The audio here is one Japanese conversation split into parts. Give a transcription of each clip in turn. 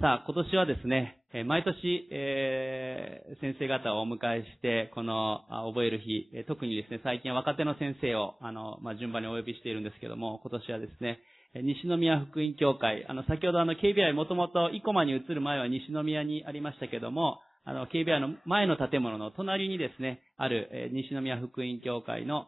さあ、今年はですね、毎年、えー、先生方をお迎えして、この、覚える日、特にですね、最近は若手の先生を、あの、まあ、順番にお呼びしているんですけども、今年はですね、西宮福音教会、あの、先ほどあの、KBI もともと生駒に移る前は西宮にありましたけども、あの、KBI の前の建物の隣にですね、ある、えー、西宮福音教会の、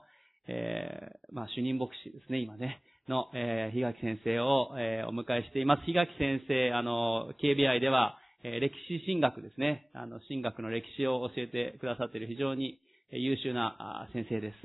えー、まあ、主任牧師ですね、今ね。の、えー、檜垣先生を、えー、お迎えしています。檜垣先生、あの、KBI では、えー、歴史神学ですね。あの、神学の歴史を教えてくださっている非常に優秀な先生です。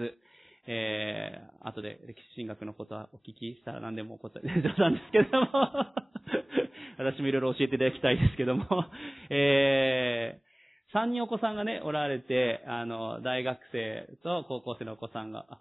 えー、後で歴史神学のことはお聞きしたら何でもお答え、冗談ですけども 私もいろいろ教えていただきたいですけども えー、三人お子さんがね、おられて、あの、大学生と高校生のお子さんが、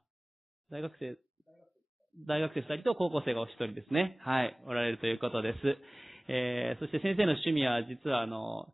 大学生大学生二人と高校生がお一人ですね。はい、おられるということです。えー、そして先生の趣味は実はあの、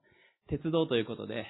鉄道ということで、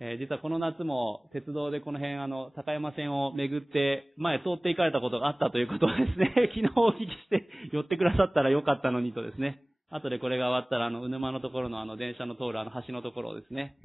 えー、実はこの夏も鉄道でこの辺あの、高山線を巡って前通って行かれたことがあったということをですね、昨日お聞きして寄ってくださったらよかったのにとですね、後でこれが終わったらあの、うぬまのところのあの、電車の通るあの橋のところをですね、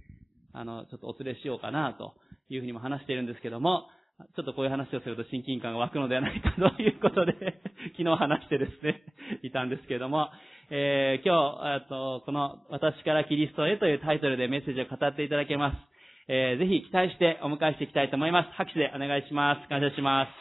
あの、ちょっとお連れしようかなというふうにも話しているんですけども、ちょっとこういう話をすると親近感が湧くのではないかということで 昨日話してですね、いたんですけれども、えー、今日、とこの私からキリストへというタイトルでメッセージを語っていただけます。えー、ぜひ期待してお迎えしていきたいと思います。拍手でお願いします。感謝します。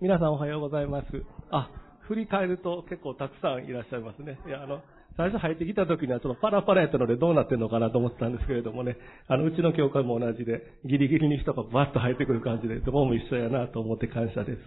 皆さんおはようございます。あ、振り返ると結構たくさんいらっしゃいますね。いや、あの、最初入ってきた時にはちょっとパラパラやったのでどうなってんのかなと思ってたんですけれどもね、あの、うちの教会も同じで、ギリギリに人がバッと入ってくる感じで、どこも一緒やなと思って感謝です。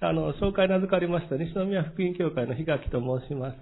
あの、紹介名付かりました西宮福音教会の檜垣と申します。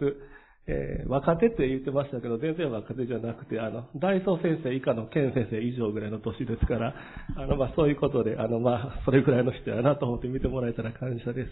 えー、若手って言ってましたけど、全然若手じゃなくて、あの、大曹先生以下の県先生以上ぐらいの年ですから、あの、まあ、そういうことで、あの、まあ、それぐらいの人やなと思って見てもらえたら感謝です。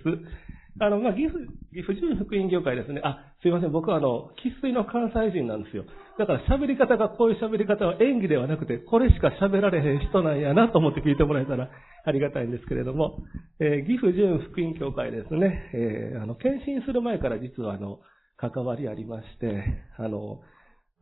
あの、まあ、岐阜、岐阜純福音業界ですね。あ、すいません。僕はあの、喫水の関西人なんですよ。だから喋り方が、こういう喋り方は演技ではなくて、これしか喋られへん人なんやなと思って聞いてもらえたらありがたいんですけれども、えー、岐阜純福音協会ですね。えー、あの、検診する前から実はあの、関わりありまして、あの、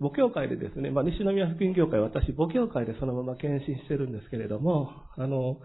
母教会でですね、まあ、西宮福音教会、私、母教会でそのまま検診してるんですけれども、あの、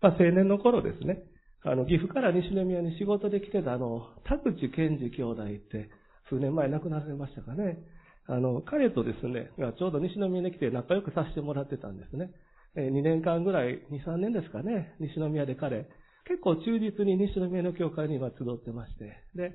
まあ、青年の頃ですね、あの、岐阜から西宮に仕事で来てたあの、田口健二兄弟って、数年前亡くなられましたかね。あの、彼とですね、ちょうど西宮に来て仲良くさせてもらってたんですね。え2年間ぐらい、2、3年ですかね、西宮で彼、結構忠実に西宮の教会には集ってまして、で、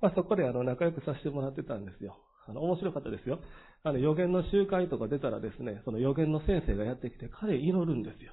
まあ、そこであの仲良くさせてもらってたんですよ。あの、面白かったですよ。あの、予言の集会とか出たらですね、その予言の先生がやってきて、彼祈るんですよ。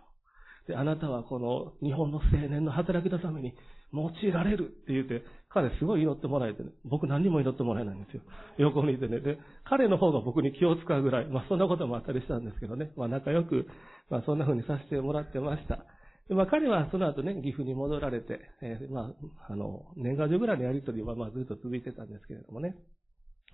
で、あなたはこの日本の青年の働きのために用いられるって言って、彼すごい祈ってもらえてね、僕何にも祈ってもらえないんですよ。横にいてね。で、彼の方が僕に気を使うぐらい、まあそんなこともあったりしたんですけどね、まあ仲良く、まあそんな風にさせてもらってました。でまあ、彼はその後ね、岐阜に戻られて、えー、まあ、あの、年賀状ぐらいのやりとりは、まあ、ずっと続いてたんですけれどもね。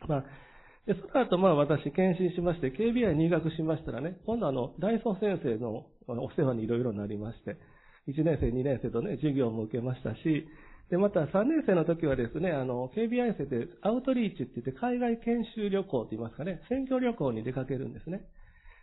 まあ、で、その後、まあ、私、検診しまして、KBI 入学しましたらね、今度あの、大曹先生のお世話にいろいろなりまして、1年生、2年生とね、授業も受けましたし、で、また3年生の時はですね、あの、KBI 生でアウトリーチって言って海外研修旅行と言いますかね、選挙旅行に出かけるんですね。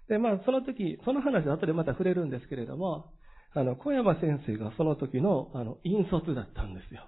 で、まあ、その時、その話は後でまた触れるんですけれども、あの、小山先生がその時の、あの、引率だったんですよ。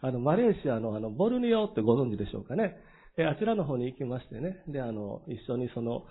あの、マレーシアのあの、ボルネオってご存知でしょうかね。で、あちらの方に行きましてね。で、あの、一緒にその、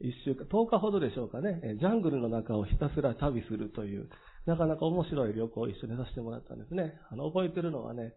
一週間、10日ほどでしょうかね。ジャングルの中をひたすら旅するという、なかなか面白い旅行を一緒にさせてもらったんですね。あの、覚えてるのはね、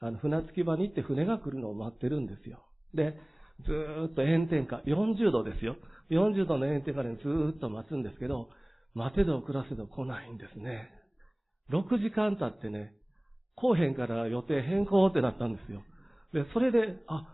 あの、船着き場に行って船が来るのを待ってるんですよ。で、ずーっと炎天下、40度ですよ。40度の炎天下でずーっと待つんですけど、待てど暮らせど来ないんですね。6時間経ってね、後編から予定変更ってなったんですよ。で、それで、あ、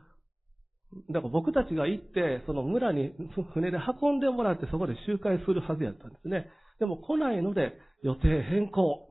だから僕たちが行って、その村に船で運んでもらってそこで集会するはずやったんですね。でも来ないので予定変更。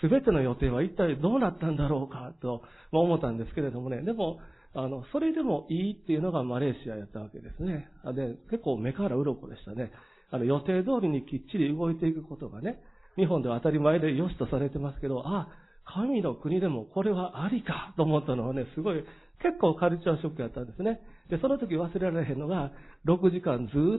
すべての予定は一体どうなったんだろうかと思ったんですけれどもね。でも、あの、それでもいいっていうのがマレーシアやったわけですね。で、結構目から鱗でしたね。あの、予定通りにきっちり動いていくことがね、日本では当たり前で良しとされてますけど、あ、神の国でもこれはありかと思ったのはね、すごい、結構カルチャーショックやったんですね。で、その時忘れられへんのが、6時間ずー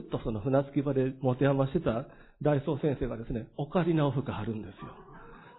っとその船着き場で持て余してた大僧先生がですね、オカリナを吹かはるんですよ。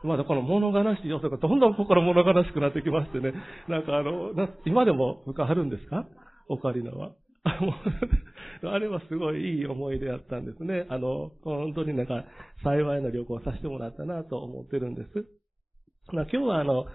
まだこの物悲しい要素がどんどん心物悲しくなってきましてね、なんかあの、今でも吹かはるんですか？オカリナは。あれはすごいいい思い出やったんですね。あの、本当になんか幸いな旅行をさせてもらったなと思ってるんです。まあ、今日はあの、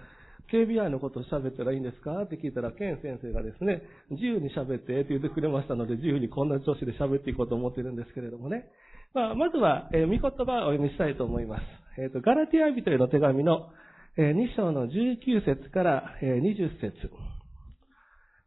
KBI のことを喋ったらいいんですか？って聞いたら、ケン先生がですね、自由に喋ってって言ってくれましたので、自由にこんな調子で喋っていこうと思ってるんですけれどもね。まあ、まずは、えー、見言葉をお読みしたいと思います。えっ、ー、と、ガラティア人への手紙の、えー、2章の19節から、えー、20節。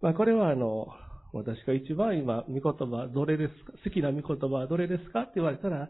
まあ、これはあの、私が一番今、見言葉どれですか？好きな見言葉はどれですか？って言われたら、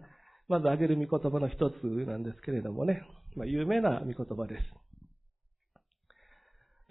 まず挙げる見言葉の一つなんですけれどもね。まあ、有名な見言葉です。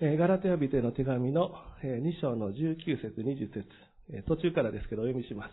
ガラテア人への手紙の2章の19節20節途中からですけどお読みします。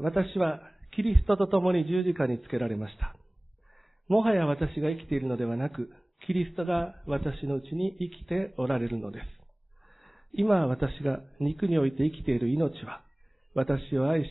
私はキリストと共に十字架につけられました。もはや私が生きているのではなく、キリストが私のうちに生きておられるのです。今私が肉において生きている命は、私を愛し、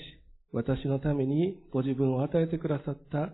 私のためにご自分を与えてくださった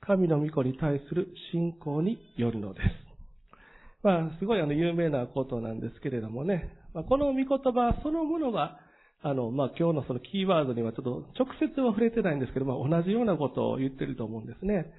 神の御子に対する信仰によるのです。まあ、すごいあの有名なことなんですけれどもね、まあ、この御言葉そのものは、あの、まあ、今日のそのキーワードにはちょっと直接は触れてないんですけど、まあ、同じようなことを言ってると思うんですね。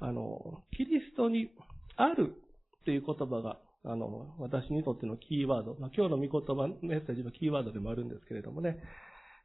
あの、キリストにあるっていう言葉が、あの、私にとってのキーワード、まあ、今日の御言葉、メッセージのキーワードでもあるんですけれどもね、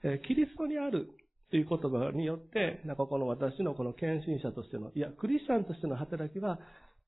えー、キリストにあるという言葉によって、なんかこの私のこの献身者としての、いや、クリスチャンとしての働きは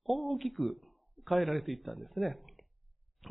大きく変えられていったんですね。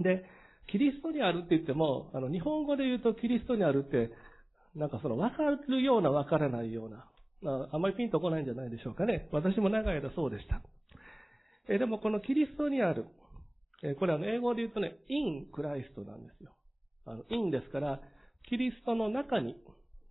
で、キリストにあるって言っても、あの、日本語で言うとキリストにあるって、なんかその分かるような分からないような、まあ、あまりピンとこないんじゃないでしょうかね。私も長い間そうでした。えでもこのキリストにある、えこれあの英語で言うとね、インクライストなんですよ。あの、インですから、キリストの中に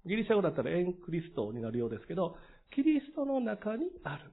ギリシャ語だったらエンクリストになるようですけど、キリストの中にある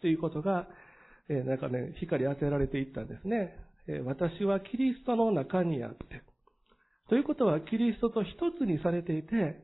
ということが、え、なんかね、光当てられていったんですね。え、私はキリストの中にあって。ということは、キリストと一つにされていて、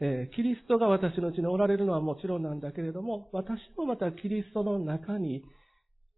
え、キリストが私のうちにおられるのはもちろんなんだけれども、私もまたキリストの中に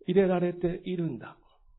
入れられているんだ。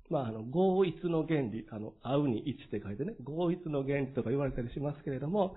まあ、あの、合一の原理、あの、合うに一って書いてね、合一の原理とか言われたりしますけれども、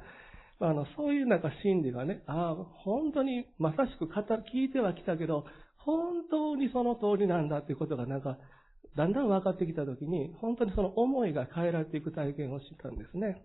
あの、そういうなんか心理がね、ああ、本当にまさしく聞いてはきたけど、本当にその通りなんだっていうことがなんか、だんだん分かってきたときに、本当にその思いが変えられていく体験をしたんですね。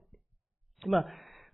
まあ、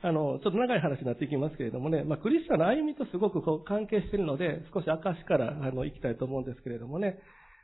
あの、ちょっと長い話になっていきますけれどもね、まあ、クリスチャンの歩みとすごくこう関係しているので、少し証から、あの、行きたいと思うんですけれどもね、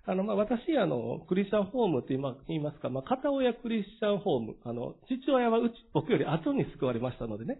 あの、まあ、私、あの、クリスチャンホームって言いますか、まあ、片親クリスチャンホーム、あの、父親はうち、僕より後に救われましたのでね、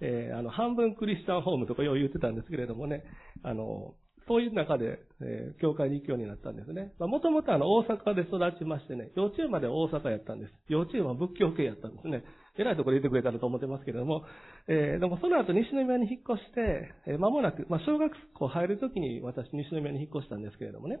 えー、あの、半分クリスチャンホームとかよう言ってたんですけれどもね、あの、そういう中で、えー、教会に行くようになったんですね。まあ、もともとあの、大阪で育ちましてね、幼稚園まで大阪やったんです。幼稚園は仏教系やったんですね。偉いところで言ってくれたらと思ってますけれども、えー、でもその後西宮に引っ越して、えー、間もなく、まあ、小学校入るときに私西宮に引っ越したんですけれどもね、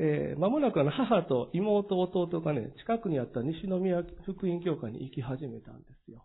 えー、間もなくあの母と妹、弟がね、近くにあった西宮福音教会に行き始めたんですよ。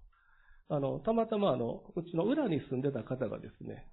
あの、たまたまあの、うちの裏に住んでた方がですね、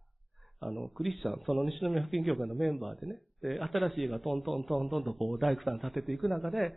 あの、クリスチャン、その西宮福音教会のメンバーでね、で、新しいがトントントントンとこう大工さん建てていく中で、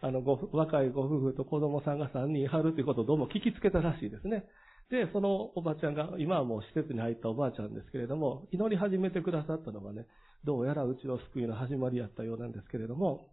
あの、ご、若いご夫婦と子供さんが3人いはるということをどうも聞きつけたらしいですね。で、そのおばちゃんが、今はもう施設に入ったおばあちゃんですけれども、祈り始めてくださったのがね、どうやらうちの救いの始まりやったようなんですけれども、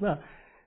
まあ、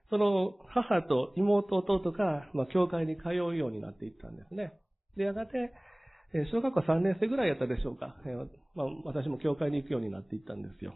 その母と妹弟が、まあ、教会に通うようになっていったんですね。で、やがて、小学校3年生ぐらいやったでしょうか。まあ、私も教会に行くようになっていったんですよ。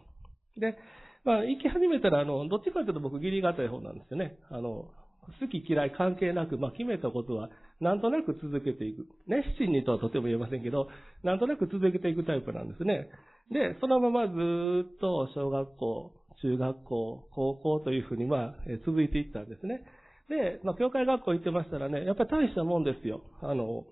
で、まあ、行き始めたら、あの、どっちかというと僕、義理がたい方なんですよね。あの、好き嫌い関係なく、まあ、決めたことは、なんとなく続けていく。熱心にとはとても言えませんけど、なんとなく続けていくタイプなんですね。で、そのままずっと小学校、中学校、高校というふうに、まあ、続いていったんですね。で、まあ、教会学校行ってましたらね、やっぱり大したもんですよ。あの、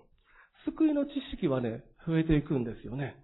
救いの知識はね、増えていくんですよね。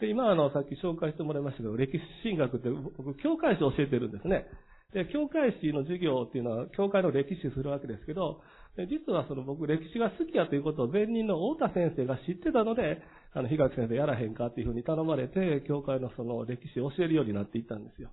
で、今あの、さっき紹介してもらいましたけど、歴史進学って僕、教会史教えてるんですね。で、教会史の授業っていうのは、教会の歴史するわけですけど、実はその僕歴史が好きやということを前任の太田先生が知ってたので、あの、東先生やらへんかっていうふうに頼まれて、教会のその歴史を教えるようになっていったんですよ。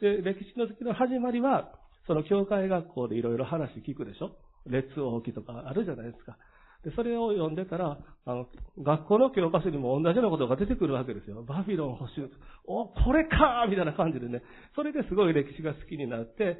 で、歴史の時の始まりは、その教会学校でいろいろ話聞くでしょ？列王記とかあるじゃないですか。で、それを読んでたら、あの、学校の教科書にも同じようなことが出てくるわけですよ。バビロン補修。お、これかみたいな感じでね。それですごい歴史が好きになって、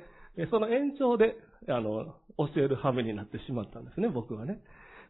その延長で、あの、教える羽目になってしまったんですね、僕はね。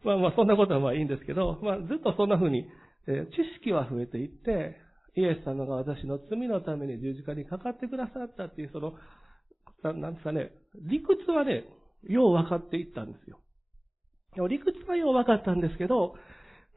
まあまあ、そんなことはまあいいんですけど、まあ、ずっとそんな風に、え知識は増えていって、イエス様が私の罪のために十字架にかかってくださったっていう、その、なんですかね、理屈はね、よう分かっていったんですよ。理屈はよう分かったんですけど、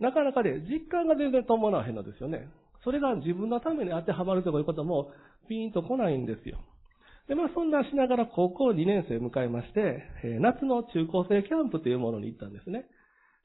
なかなかね、実感が全然伴わへんのですよね。それが自分のために当てはまるということも、ピーンと来ないんですよ。で、まあそんなしながら高校2年生を迎えまして、え夏の中高生キャンプというものに行ったんですね。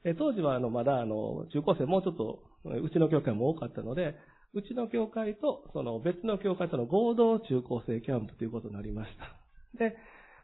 え当時はあの、まだあの、中高生もうちょっと、うちの教会も多かったので、うちの教会と、その別の教会との合同中高生キャンプということになりました。で、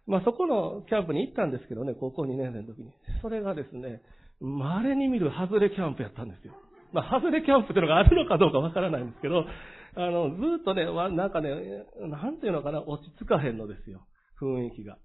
まあそこのキャンプに行ったんですけどね、高校2年生の時に。それがですね、稀に見る外れキャンプやったんですよ。まあ外れキャンプっていうのがあるのかどうかわからないんですけど、あの、ずっとね、なんかね、なんていうのかな、落ち着かへんのですよ。雰囲気が。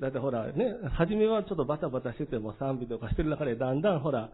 だってほらね、初めはちょっとバタバタしてても賛美とかしてる中でだんだんほら、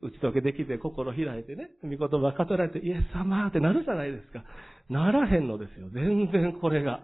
打ち解けできて心開いてね、御言葉語られて、イエス様ってなるじゃないですか。ならへんのですよ。全然これが。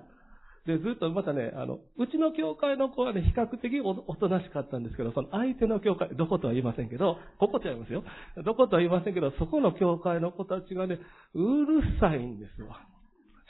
で、ずっとまたね、あの、うちの教会の子はね、比較的おとなしかったんですけど、その相手の教会、どことは言いませんけど、ここちゃいますよ。どことは言いませんけど、そこの教会の子たちがね、うるさいんですわ。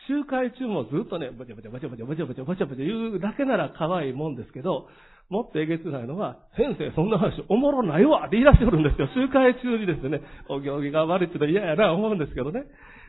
集会中もずっとね、バチャバチャバチャバチャバチャバチャバチャバチャ言うだけなら可愛いもんですけど、もっとえげつないのは、先生、そんな話おもろないわって言い出してくるんですよ。集会中にですね、お行儀が悪いって言うと嫌やな思うんですけどね。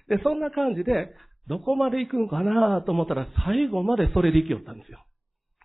で、そんな感じで、どこまで行くんかなと思ったら、最後までそれで行きよったんですよ。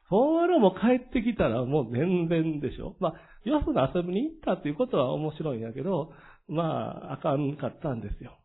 ほーらも帰ってきたらもう全然でしょ。まあ、よその遊びに行ったっていうことは面白いんやけど、まあ、あかんかったんですよ。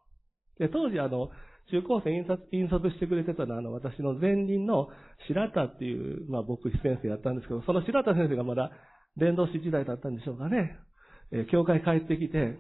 で、当時あの、中高生印刷、印刷してくれてたのは、あの、私の前任の白田っていう、まあ、牧師先生やったんですけど、その白田先生がまだ伝道師時代だったんでしょうかね。えー、教会帰ってきて、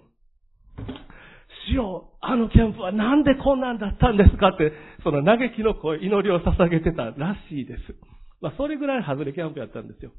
主よ、あのキャンプはなんでこんなんだったんですか？って、その嘆きの声、祈りを捧げてたらしいです。まあ、それぐらい外れキャンプやったんですよ。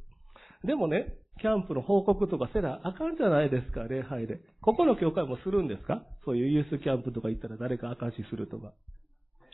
でもね、キャンプの報告とかせなあかんじゃないですか、礼拝で。ここの教会もするんですか？そういうユースキャンプとか行ったら誰か証しするとか。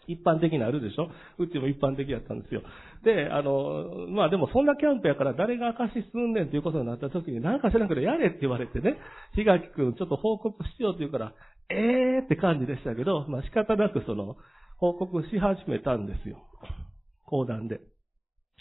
一般的にあるでしょ？うちも一般的やったんですよ。で、あの、まあでもそんなキャンプやから誰が証しすんねんということになった時に何かしらんけどやれって言われてね、ひがきくんちょっと報告しようって言うから、えーって感じでしたけど、まあ仕方なくその、報告し始めたんですよ。講談で。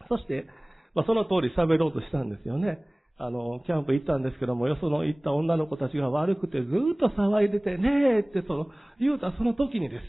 そして、まあその通り喋ろうとしたんですよね。あの、キャンプ行ったんですけども、よその行った女の子たちが悪くてずーっと騒いでて、ねえってその、言うたその時にです。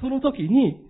その時に、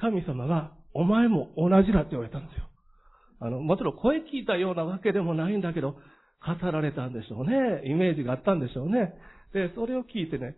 神様が、お前も同じだって言われたんですよ。あの、もちろん声聞いたようなわけでもないんだけど、語られたんでしょうね。イメージがあったんでしょうね。で、それを聞いてね、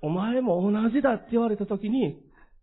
お前も同じだって言われた時に、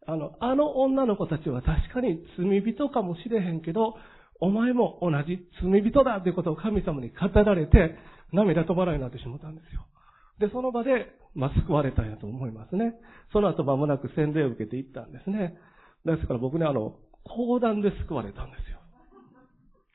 あの、あの女の子たちは確かに罪人かもしれへんけど、お前も同じ罪人だということを神様に語られて、涙止まらないになってしまったんですよ。で、その場で、まあ、救われたんやと思いますね。その後間もなく洗礼を受けていったんですね。ですから僕ね、あの、講談で救われたんですよ。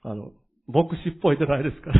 あの、牧師っぽいじゃないですか。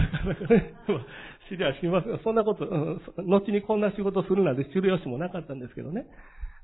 知りゃしません。そんなこと、うん、後にこんな仕事するなんて知る由もなかったんですけどね。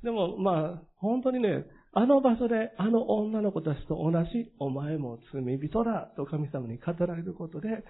でも、まあ、本当にね、あの場所であの女の子たちと同じ、お前も罪人だと神様に語られることで、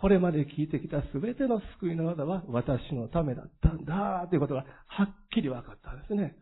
これまで聞いてきたすべての救いの技は私のためだったんだということがはっきり分かったんですね。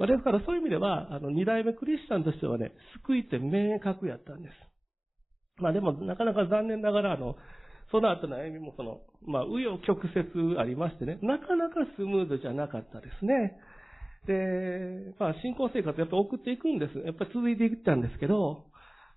ですからそういう意味では、あの、二代目クリスチャンとしてはね、救いって明確やったんです。まあでも、なかなか残念ながら、あの、その後の歩みもその、まあ、紆余曲折ありましてね、なかなかスムーズじゃなかったですね。で、まあ、信仰生活やっぱ送っていくんです。やっぱり続いていったんですけど、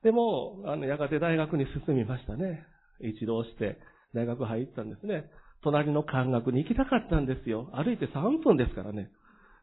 でも、あの、やがて大学に進みましたね。一浪して、大学入ったんですね。隣の漢学に行きたかったんですよ。歩いて3分ですからね。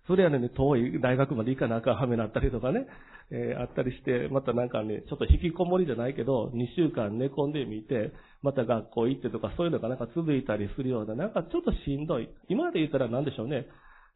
それやのに遠い大学まで行かなあかんはめなったりとかね、えー、あったりして、またなんかね、ちょっと引きこもりじゃないけど、2週間寝込んでみて、また学校行ってとかそういうのがなんか続いたりするような、なんかちょっとしんどい。今まで言ったら何でしょうね。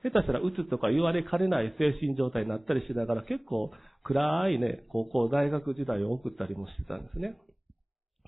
下手したらうつとか言われかねない精神状態になったりしながら結構暗いね、高校、大学時代を送ったりもしてたんですね。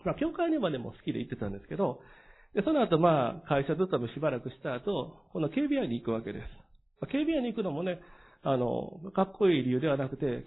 まあ、教会にまでも好きで行ってたんですけど、で、その後まあ、会社勤めしばらくした後、この KBI に行くわけです。KBI に行くのもね、あの、かっこいい理由ではなくて、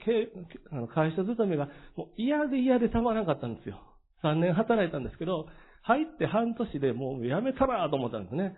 会社勤めがもう嫌で嫌でたまらなかったんですよ。3年働いたんですけど、入って半年でもう辞めたらと思ったんですね。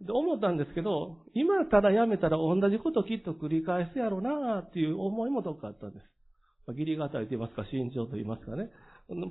で、思ったんですけど、今ただ辞めたら同じこときっと繰り返すやろうなっていう思いもどっかあったんです。まあ、義理がたいと言いますか、慎重と言いますかね。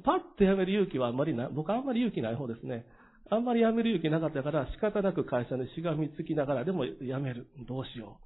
パッと辞める勇気はあんまりない、僕はあんまり勇気ない方ですね。あんまり辞める勇気なかったから仕方なく会社にしがみつきながらでも辞める。どうしよ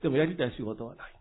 う。でもやりたい仕事はない。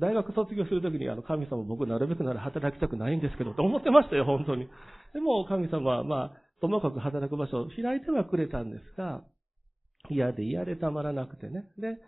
大学卒業するときにあの神様僕なるべくなら働きたくないんですけどと思ってましたよ、本当に。でも神様はまあ、ともかく働く場所を開いてはくれたんですが、嫌で嫌でたまらなくてね。で、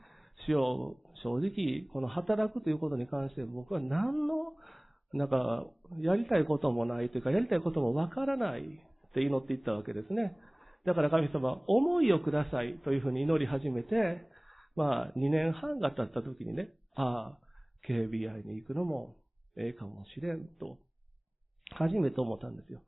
主を正直、この働くということに関して僕は何の、なんか、やりたいこともないというか、やりたいこともわからないって祈っていったわけですね。だから神様、思いをくださいというふうに祈り始めて、まあ、2年半が経った時にね、ああ、KBI に行くのもええかもしれんと、初めて思ったんですよ。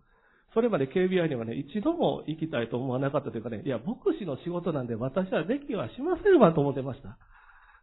それまで KBI にはね、一度も行きたいと思わなかったというかね、いや、牧師の仕事なんで私はできはしませんわと思ってました。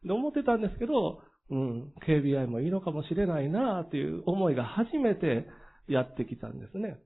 で、思ってたんですけど、うん、KBI もいいのかもしれないなという思いが初めてやってきたんですね。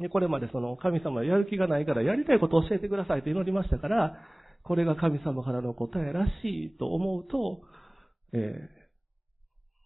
で、これまでその神様やる気がないからやりたいことを教えてくださいと祈りましたから、これが神様からの答えらしいと思うと、え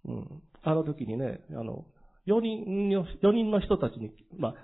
ー、うん、あの時にね、あの、4人の、4人の人たちに、まあ、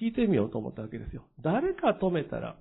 聞いてみようと思ったわけですよ。誰か止めたら、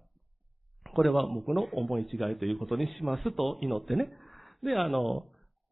これは僕の思い違いということにしますと祈ってね。で、あの、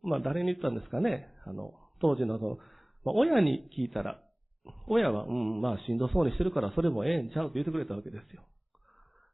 まあ、誰に言ったんですかね。あの、当時のその、まあ、親に聞いたら、親は、うん、まあ、しんどそうにしてるからそれもええんちゃうと言ってくれたわけですよ。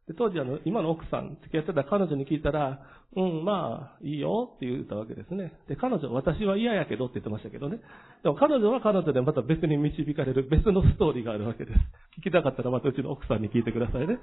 で、当時あの、今の奥さん、付き合ってた彼女に聞いたら、うん、まあ、いいよって言ったわけですね。で、彼女、私は嫌やけどって言ってましたけどね。でも彼女は彼女でまた別に導かれる別のストーリーがあるわけです。聞きたかったらまたうちの奥さんに聞いてくださいね。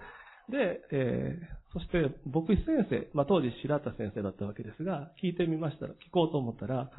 で、えー、そして牧師先生、まあ当時白田先生だったわけですが、聞いてみましたら、聞こうと思ったら、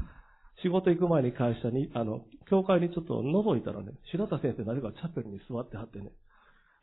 仕事行く前に会社に、あの、教会にちょっと覗いたらね、白田先生誰かチャペルに座ってはってね、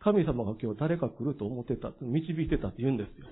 神様が今日誰か来ると思ってた、導いてたって言うんですよ。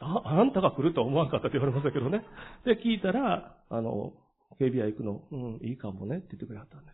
あ、あんたが来るとは思わんかったって言われましたけどね。で、聞いたら、あの、警備屋行くの、うん、いいかもねって言ってくれはったんで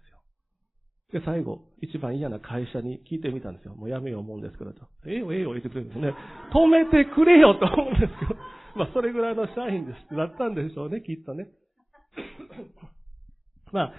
すよ。で、最後、一番嫌な会社に聞いてみたんですよ。もうやめよう思うんですけどと。ええよ、ええよ、言ってくれるんですね。止めてくれよと思うんですけど。まあ、それぐらいの社員です。だったんでしょうね、きっとね。まあ、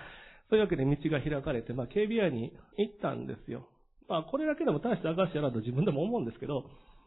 そういうわけで道が開かれて、まあ、警備屋に行ったんですよ。まあ、これだけでも大して証やなと自分でも思うんですけど、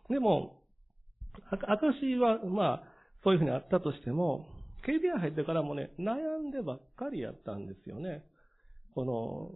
でも、証は、まあ、そういうふうにあったとしても、警備屋入ってからもね、悩んでばっかりやったんですよね。この、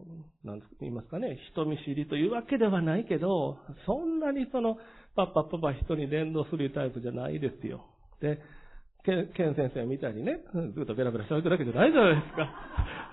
なん言いますかね、人見知りというわけではないけど、そんなにその、パッパッパッパ人に連動するタイプじゃないですよ。で、ケン先生みたいにね、ずっとベラベラ喋ってるわけじゃないじゃないですか。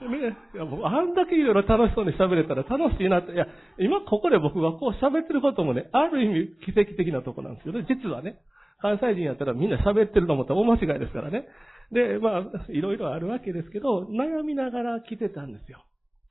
ね、いやもうあんだけいろいろ楽しそうに喋れたら楽しいなって、いや、今ここで僕がこう喋ってることもね、ある意味奇跡的なとこなんですよね、実はね。関西人やったらみんな喋ってると思ったら大間違いですからね。で、まあ、いろいろあるわけですけど、悩みながら来てたんですよ。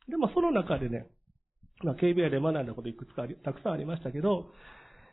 でもその中でね、まあ、KBI で学んだこといくつかたくさんありましたけど、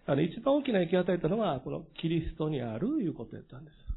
あの、一番大きな影響を与えたのは、このキリストにあるいうことやったんです。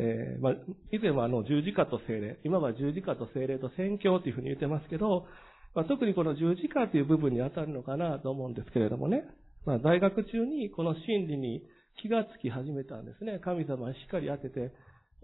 えー、まあ、以前はあの十字架と精霊、今は十字架と精霊と宣教というふうに言ってますけど、まあ、特にこの十字架という部分に当たるのかなと思うんですけれどもね、まあ、大学中にこの真理に気がつき始めたんですね。神様はしっかり当てて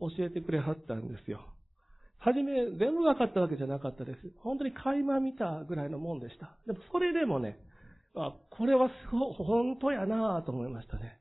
教えてくれはったんですよ。はじめ全部分かったわけじゃなかったです。本当に垣間見たぐらいのもんでした。でもそれでもね、あこれはすごい、本当やなと思いましたね。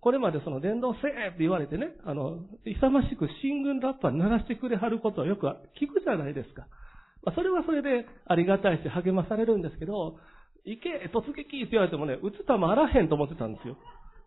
これまでその伝道せえって言われてね、あの、勇ましく新軍ラッパー鳴らしてくれはることをよく聞くじゃないですか。まあ、それはそれでありがたいし励まされるんですけど、行け、突撃って言われてもね、撃つ球あらへんと思ってたんですよ。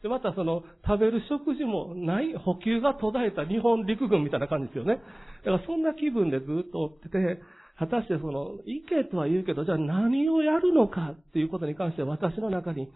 で、またその、食べる食事もない、補給が途絶えた日本陸軍みたいな感じですよね。だからそんな気分でずっと追ってて、果たしてその、行けとは言うけど、じゃあ何をやるのかっていうことに関して私の中に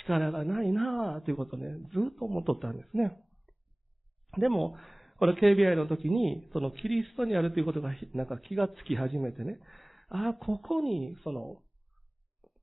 力がないなぁということをね、ずっと思っとったんですね。でも、この KBI の時に、そのキリストにあるということが、なんか気がつき始めてね、ああ、ここに、その、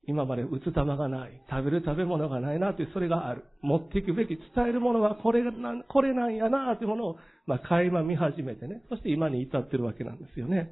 今まで打つ玉がない、食べる食べ物がないなという、それがある。持っていくべき、伝えるものはこれな、これなんやなというものを、まあ、垣間見始めてね、そして今に至ってるわけなんですよね。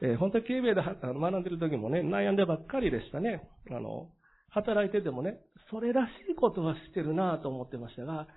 えー、本当に KBA で学んでる時もね、悩んでばっかりでしたね。あの、働いててもね、それらしいことはしてるなと思ってましたが、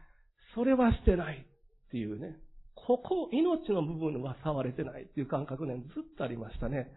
それはしてないっていうね、ここ、命の部分は触れてないっていう感覚ね、ずっとありましたね。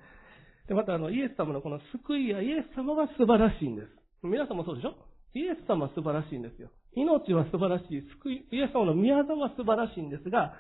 で、またあの、イエス様のこの救いやイエス様が素晴らしいんです。皆さんもそうでしょ？イエス様は素晴らしいんですよ。命は素晴らしい。救い、イエス様の宮沢は素晴らしいんですが、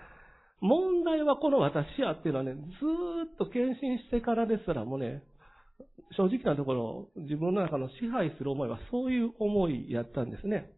問題はこの私やっていうのはね、ずーっと献身してからですらもね、正直なところ、自分の中の支配する思いはそういう思いやったんですね。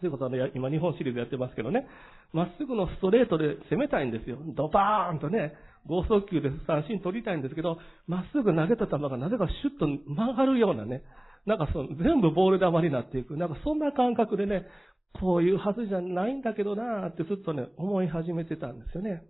ということはね、今日本シリーズやってますけどね、まっすぐのストレートで攻めたいんですよ。ドバーンとね、剛速球で三振取りたいんですけど、まっすぐ投げた球がなぜかシュッと曲がるようなね、なんかその全部ボール球になっていく。なんかそんな感覚でね、こういうはずじゃないんだけどなーってずっとね、思い始めてたんですよね。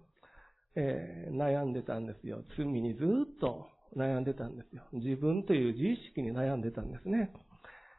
えー、悩んでたんですよ。罪にずっと悩んでたんですよ。自分という自意識に悩んでたんですね。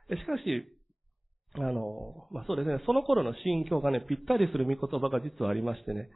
しかし、あの、まあ、そうですね、その頃の心境がね、ぴったりする御言葉が実はありましてね、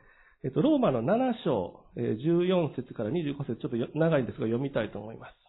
えっと、ローマの7章、14節から25節、ちょっと長いんですが読みたいと思います。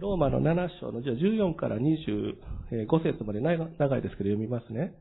ローマの7章の、14から25節まで長いですけど読みますね。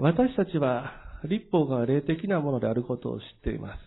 私たちは立法が霊的なものであることを知っています。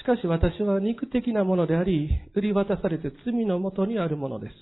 しかし私は肉的なものであり、売り渡されて罪のもとにあるものです。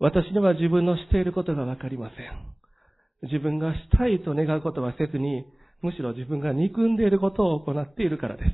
私には自分のしていることがわかりません。自分がしたいと願うことはせずに、むしろ自分が憎んでいることを行っているからです。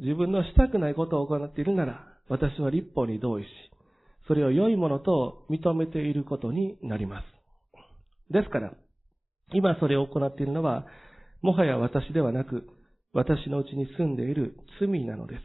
自分のしたくないことを行っているなら、私は立法に同意し、それを良いものと認めていることになります。ですから、今それを行っているのは、もはや私ではなく、私のうちに住んでいる罪なのです。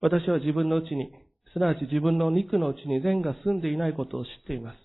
私は自分のうちに、すなわち自分の肉のうちに善が住んでいないことを知っています。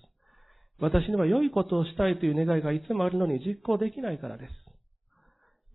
私には良いことをしたいという願いがいつもあるのに実行できないからです。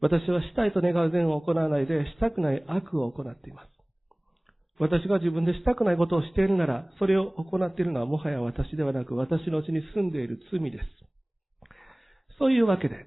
私はしたいと願う善を行わないで、したくない悪を行っています。私が自分でしたくないことをしているなら、それを行っているのはもはや私ではなく、私のうちに住んでいる罪です。そういうわけで、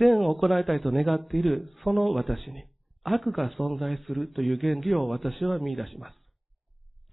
善を行いたいと願っているその私に悪が存在するという原理を私は見出します。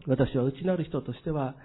私は内なる人としては、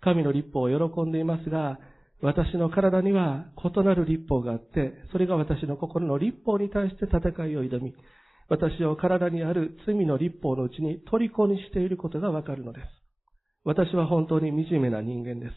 神の立法を喜んでいますが、私の体には異なる立法があって、それが私の心の立法に対して戦いを挑み、私を体にある罪の立法のうちに虜にしていることがわかるのです。私は本当に惨めな人間です。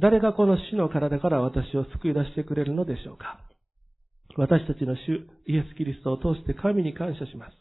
誰がこの死の体から私を救い出してくれるのでしょうか私たちの主イエス・キリストを通して神に感謝します。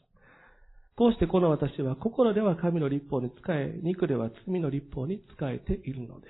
こうしてこの私は心では神の立法に仕え、肉では罪の立法に仕えているので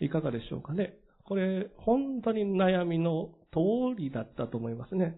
す。いかがでしょうかねこれ、本当に悩みの通りだったと思いますね。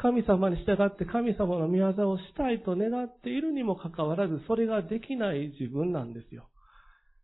神様に従って神様の御業をしたいと願っているにもかかわらず、それができない自分なんですよ。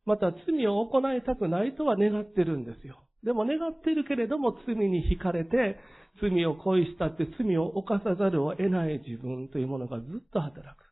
また罪を行いたくないとは願ってるんですよ。でも願っているけれども罪に惹かれて、罪を恋したって罪を犯さざるを得ない自分というものがずっと働く。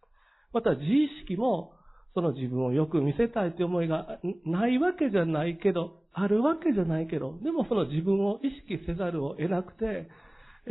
また自意識もその自分をよく見せたいという思いがないわけじゃないけど、あるわけじゃないけど、でもその自分を意識せざるを得なくて、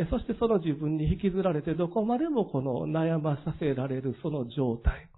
そしてその自分に引きずられてどこまでもこの悩まさせられるその状態。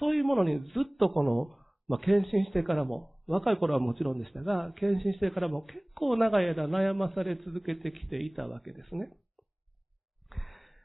そういうものにずっとこのまあ、献身してからも、若い頃はもちろんでしたが、献身してからも結構長い間悩まされ続けてきていたわけですね。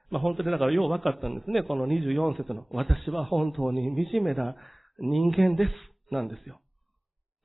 まあ、本当にだからよう分かったんですね。この24節の、私は本当に惨めな人間です。なんですよ。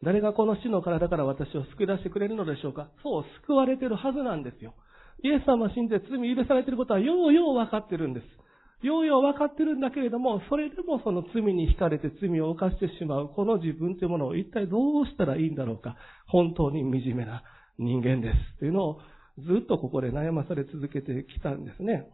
誰がこの死の体から私を救い出してくれるのでしょうかそう、救われてるはずなんですよ。イエス様を信じて罪許されていることはようよう分かってるんです。ようよう分かってるんだけれども、それでもその罪に惹かれて罪を犯してしまう、この自分というものを一体どうしたらいいんだろうか。本当に惨めな人間です。というのをずっとここで悩まされ続けてきたんですね。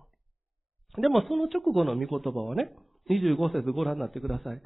でもその直後の御言葉をね、25節ご覧になってください。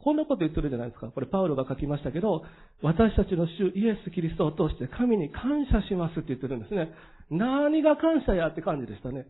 こんなこと言ってるじゃないですか。これパウロが書きましたけど、私たちの主イエス・キリストを通して神に感謝しますって言ってるんですね。何が感謝やって感じでしたね。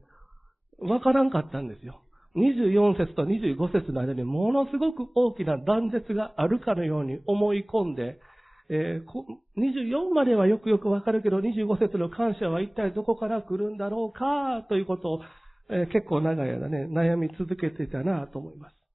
わからんかったんですよ。24節と25節の間にものすごく大きな断絶があるかのように思い込んで、えー、24まではよくよくわかるけど、25節の感謝は一体どこから来るんだろうかということを、えー、結構長い間ね、悩み続けていたなと思います。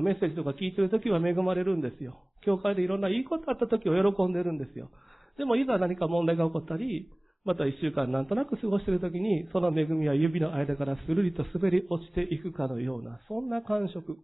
メッセージとか聞いてるときは恵まれるんですよ。教会でいろんないいことあったときは喜んでるんですよ。でもいざ何か問題が起こったり、また一週間なんとなく過ごしてるときに、その恵みは指の間からスルリと滑り落ちていくかのような、そんな感触。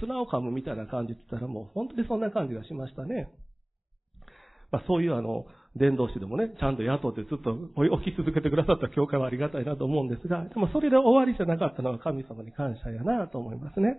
砂を噛むみたいな感じって言ったらもう本当にそんな感じがしましたね。まあ、そういうあの、伝道師でもね、ちゃんと雇ってずっと起き続けてくださった教会はありがたいなと思うんですが、でもそれで終わりじゃなかったのは神様に感謝やなと思いますね。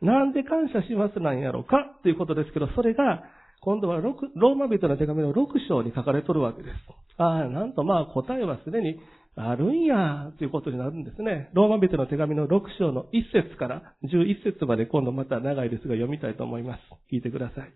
なんで感謝しますなんやろうかということですけど、それが、今度はローマ人の手紙の6章に書かれとるわけです。ああ、なんとまあ答えはすでにあるんや、ということになるんですね。ローマ人の手紙の6章の1節から11節まで今度また長いですが読みたいと思います。聞いてください。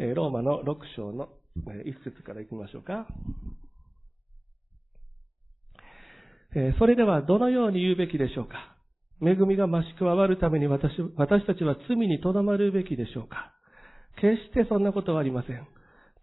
えローマの6章の1節から行きましょうか。えそれではどのように言うべきでしょうか恵みが増し加わるために私私たちは罪にとどまるべきでしょうか？決してそんなことはありません。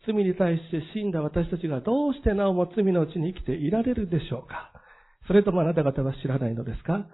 罪に対して死んだ私たちがどうしてなおも罪のうちに生きていられるでしょうか？それともあなた方は知らないのですか？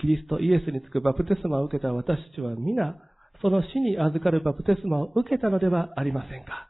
キリストイエスにつくバプテスマを受けた私たちは皆、その死に預かるバプテスマを受けたのではありませんか？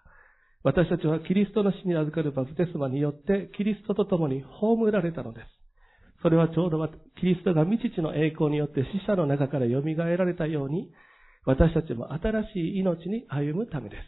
私たちはキリストの死に預かるバプテスマによってキリストと共に葬られたのです。それはちょうどキリストが未知知の栄光によって死者の中から蘇られたように、私たちも新しい命に歩むためです。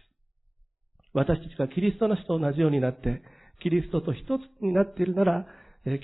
私たちがキリストの死と同じようになって、キリストと一つになっているなら、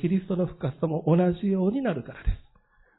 キリストの復活とも同じようになるからです。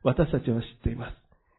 私たちは知っています。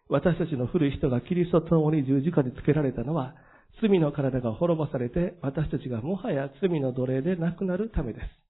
私たちの古い人がキリストと共に十字架につけられたのは、罪の体が滅ぼされて、私たちがもはや罪の奴隷でなくなるためです。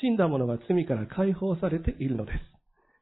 死んだ者が罪から解放されているのです。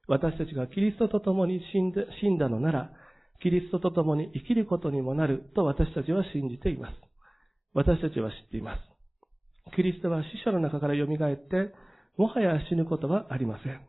私たちがキリストと共に死ん死んだのなら、キリストと共に生きることにもなると私たちは信じています。私たちは知っています。キリストは死者の中から蘇って、もはや死ぬことはありません。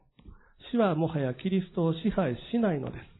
死はもはやキリストを支配しないのです。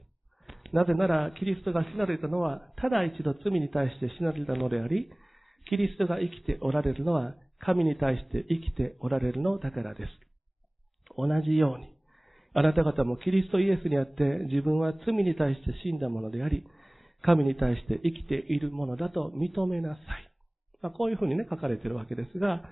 なぜなら、キリストが死なれたのは、ただ一度罪に対して死なれたのであり、キリストが生きておられるのは、神に対して生きておられるのだからです。同じように、あなた方もキリストイエスにあって自分は罪に対して死んだものであり、神に対して生きているものだと認めなさい。まあ、こういうふうにね、書かれてるわけですが、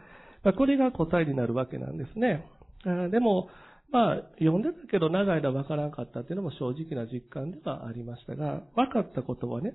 まあ、これが答えになるわけなんですね。あでも、まあ、読んでたけど長い間わからなかったっていうのも正直な実感ではありましたが、分かったことはね、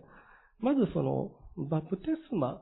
まずその、バプテスマ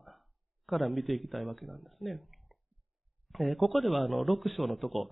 から見ていきたいわけなんですね。え、ここではあの、6章のとこ、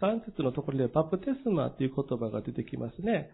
3節のところでバプテスマという言葉が出てきますね。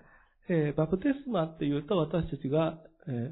えー、バプテスマっていうと私たちが、えー、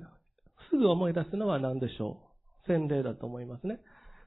すぐ思い出すのは何でしょう？洗礼だと思いますね。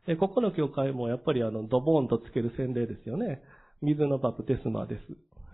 えー、ここの教会もやっぱりあの、ドボーンとつける洗礼ですよね。水のバプテスマです。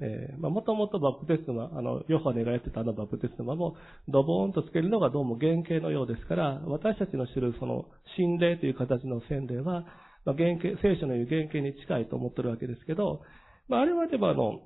え、まあ、もともとバプテスマ、あの、ヨハネがやってたあのバプテスマも、ドボーンとつけるのがどうも原型のようですから、私たちの知るその、心霊という形の洗礼は、まあ、原型、聖書の言う原型に近いと思ってるわけですけど、まあ、あれはでもあの、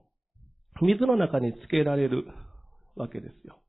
水の中につけられるわけですよ。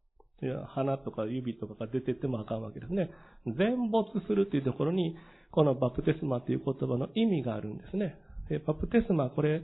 いや鼻とか指とかが出てってもあかんわけですね。全没するというところに、このバプテスマという言葉の意味があるんですね。えバプテスマ、これ、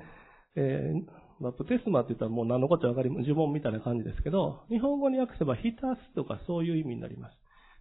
えー、バプテスマって言ったらもう何のことわかり、呪文みたいな感じですけど、日本語に訳せば浸すとかそういう意味になります。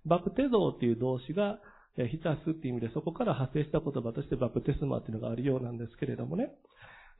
バプテゾーっていう動詞が、浸すっていう意味で、そこから派生した言葉としてバプテスマっていうのがあるようなんですけれどもね。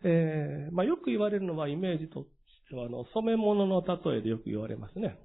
えー、まあ、よく言われるのはイメージとしては、あの、染め物の例えでよく言われますね。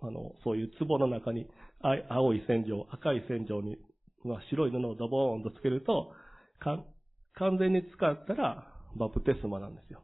あの、そういう壺の中に青い線状、赤い線状に、まあ、白い布をドボーンとつけると、完全に使ったらバプテスマなんですよ。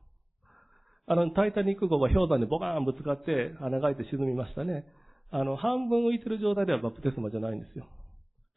あの、タイタニック号が氷山にボカーンぶつかって穴が開いて沈みましたね。あの、半分浮いてる状態ではバプテスマじゃないんですよ。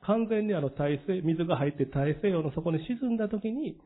完全にあの大西、水が入って大西洋の底に沈んだ時に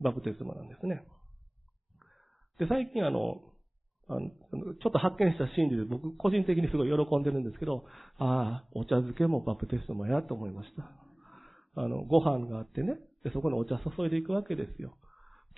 バプテスマなんですね。で、最近あの、あのちょっと発見した真理で僕個人的にすごい喜んでるんですけど、ああ、お茶漬けもバプテスマやと思いました。あの、ご飯があってね、で、そこにお茶注いでいくわけですよ。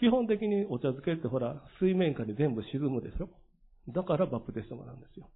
基本的にお茶漬けってほら、水面下に全部沈むでしょだからバプテスマなんですよ。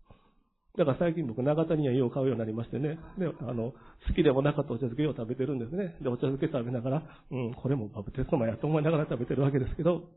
だから最近僕、長谷には家を買うようになりましてね。で、あの、好きでもなかったお茶漬けを食べてるんですね。で、お茶漬け食べながら、うん、これもバプテスマやと思いながら食べてるわけですけど、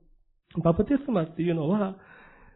バプテスマっていうのは、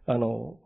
あの、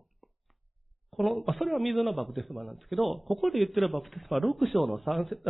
この、まあ、それは水のバプテスマなんですけど、ここで言ってるバプテスマは6章の 3, 節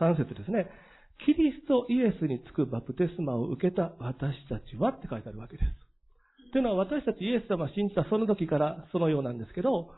3節ですね。キリストイエスにつくバプテスマを受けた私たちはって書いてあるわけです。というのは私たちイエス様を信じたその時からそのようなんですけど、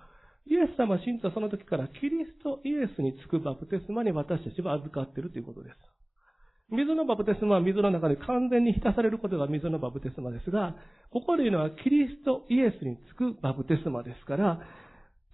イエス様信じたその時からキリストイエスにつくバプテスマに私たちは預かっているということです。水のバプテスマは水の中で完全に浸されることが水のバプテスマですが、ここで言うのはキリストイエスにつくバプテスマですから、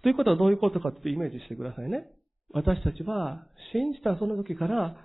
ということはどういうことかってイメージしてくださいね。私たちは信じたその時から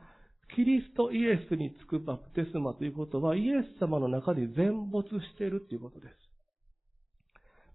キリストイエスにつくバプテスマということは、イエス様の中に全没しているということです。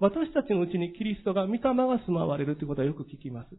私たちのうちにキリストが、御霊が住まわれるということはよく聞きます。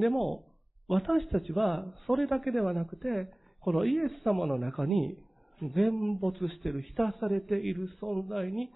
でも、私たちはそれだけではなくて、このイエス様の中に全没している、浸されている存在に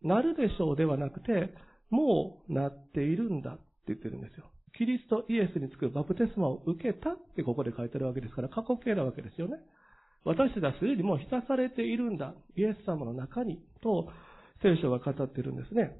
なるでしょうではなくて、もうなっているんだって言ってるんですよ。キリストイエスにつくバプテスマを受けたってここで書いてるわけですから、過去形なわけですよね。私たちはすでにもう浸されているんだ。イエス様の中に、と聖書が語っているんですね。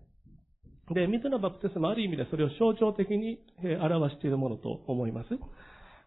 で、水のバプテスマ、ある意味でそれを象徴的に表しているものと思います。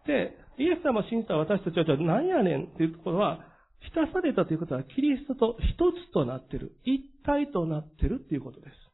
で、イエス様を信じた私たちは、じゃあ何やねんっていうところは、浸されたということは、キリストと一つとなっている、一体となっているっていうことです。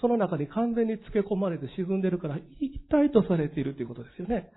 その中に完全に漬け込まれて沈んでるから一体とされているということですよね。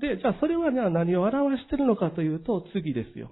で、じゃあそれはじゃあ何を表しているのかというと次ですよ。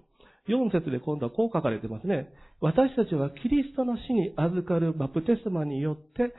4節で今度はこう書かれてますね。私たちはキリストの死に預かるバプテスマによって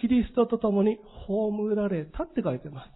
キリストと共に葬られたって書いてます。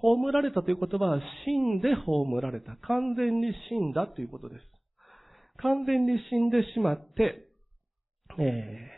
葬られたという言葉は死んで葬られた。完全に死んだということです。完全に死んでしまって、え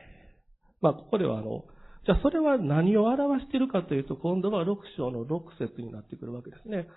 まあ、ここではあの、じゃあそれは何を表しているかというと、今度は6章の6節になってくるわけですね。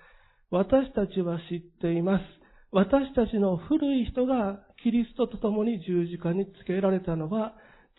私たちは知っています。私たちの古い人がキリストと共に十字架につけられたのは、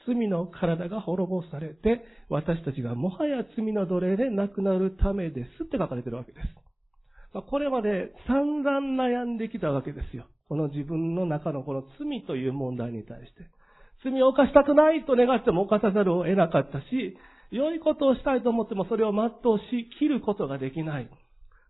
罪の体が滅ぼされて、私たちがもはや罪の奴隷でなくなるためですって書かれてるわけです。ま、これまで散々悩んできたわけですよ。この自分の中のこの罪という問題に対して。罪を犯したくないと願っても犯さざるを得なかったし、良いことをしたいと思ってもそれを全うし、切ることができない。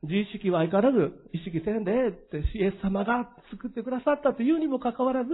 自意識は相変わらず意識せんでってイエス様が作ってくださったというにもかかわらず、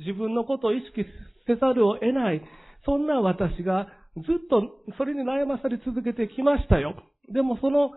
自分のことを意識せざるを得ない。そんな私がずっとそれに悩まされ続けてきましたよ。でもその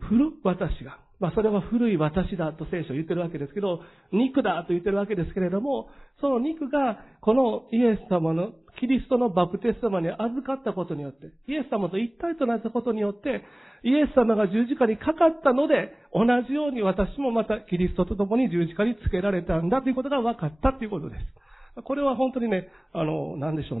古私が、まあそれは古い私だと聖書を言ってるわけですけど、肉だと言ってるわけですけれども、その肉がこのイエス様の、キリストのバプテス様に預かったことによって、イエス様と一体となったことによって、イエス様が十字架にかかったので、同じように私もまたキリストと共に十字架につけられたんだということが分かったということです。これは本当にね、あの、なんでしょう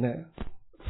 ね。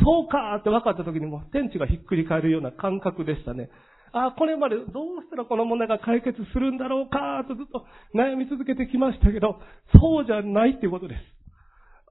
そうかって分かった時にも天地がひっくり返るような感覚でしたね。あこれまでどうしたらこの問題が解決するんだろうかとずっと悩み続けてきましたけど、そうじゃないっていうことです。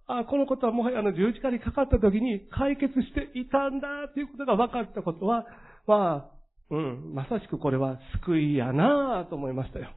あこのことはもはやの十字架にかかった時に解決していたんだということが分かったことは、まあ、うん、まさしくこれは救いやなぁと思いましたよ。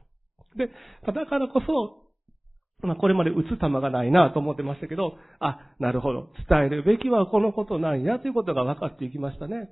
で、だからこそ、まあ、これまで打つ玉がないなぁと思ってましたけど、あ、なるほど。伝えるべきはこのことなんやということが分かっていきましたね。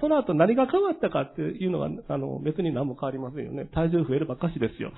その後何が変わったかっていうのは、あの、別に何も変わりませんよね。体重増えればかしですよ。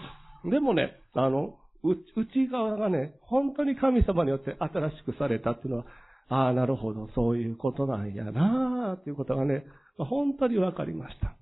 でもね、あの、内側がね、本当に神様によって新しくされたっていうのは、ああ、なるほど、そういうことなんやなあ、ということがね、本当にわかりました。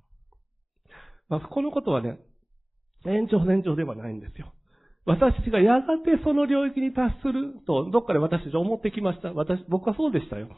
まあ、このことはね、延長線上ではないんですよ。私がやがてその領域に達すると、どっかで私たち思ってきました。私、僕はそうでしたよ。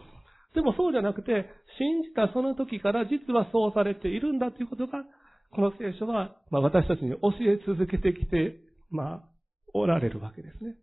でもそうじゃなくて、信じたその時から実はそうされているんだということが、この聖書は、まあ、私たちに教え続けてきて、まあ、おられるわけですね。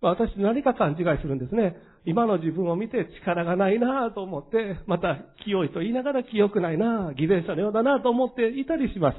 ま、私何か勘違いするんですね。今の自分を見て力がないなと思って、また清いと言いながら清くないな偽善者のようだなと思っていたりします。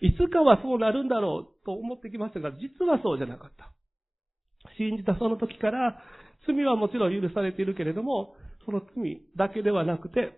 いつかはそうなるんだろうと思ってきましたが、実はそうじゃなかった。信じたその時から、罪はもちろん許されているけれども、その罪だけではなくて、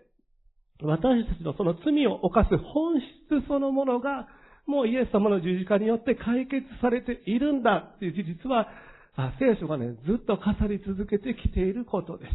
私たちのその罪を犯す本質そのものが、もうイエス様の十字架によって解決されているんだっていう事実は、聖書がね、ずっと語り続けてきていることです。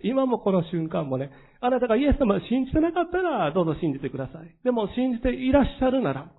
今もこの瞬間もね、あなたがイエス様を信じてなかったら、どうぞ信じてください。でも信じていらっしゃるなら、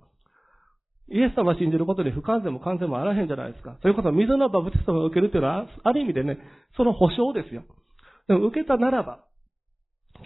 イエス様を信じることで不完全も完全もあらへんじゃないですか。そういうことは水のバプテストを受けるというのは、ある意味でね、その保証ですよ。でも受けたならば、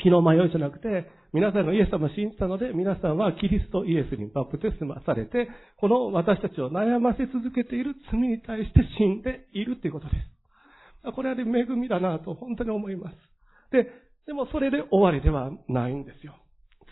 気の迷いじゃなくて、皆さんがイエス様を信じたので、皆さんはキリストイエスにバプテスマされて、この私たちを悩ませ続けている罪に対して死んでいるということです。これはね、恵みだなと本当に思います。で、でもそれで終わりではないんですよ。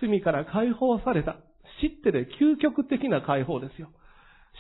罪から解放された。知ってね、究極的な解放ですよ。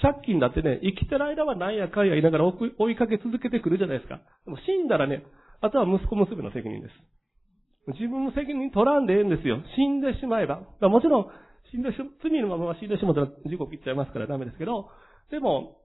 借金だってね、生きてる間は何やかんや言いながら追いかけ続けてくるじゃないですか。でも死んだらね、あとは息子娘の責任です。自分の責任取らんでええんですよ。死んでしまえば。もちろん、死んでし、罪のまま死んでしまったら事故切っちゃいますからダメですけど、でも、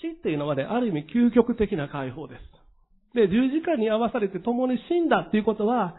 死っていうのはね、ある意味究極的な解放です。で、十字架に合わされて共に死んだっていうことは、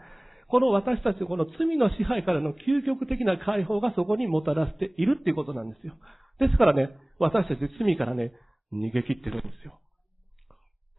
この私たちのこの罪の支配からの究極的な解放がそこにもたらしているっていうことなんですよ。ですからね、私たち罪からね、逃げ切ってるんですよ。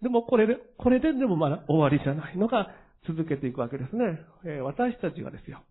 でもこれで、これででもまだ終わりじゃないのが続けていくわけですね。えー、私たちがですよ。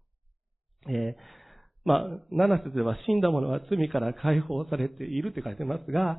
えー、まあ、7節では死んだ者は罪から解放されているって書いてますが、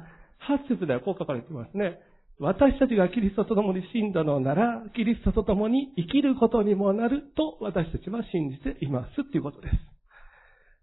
8節ではこう書かれていますね。私たちがキリストと共に死んだのなら、キリストと共に生きることにもなると私たちは信じていますということです。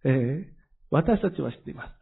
えー、私たちは知っています。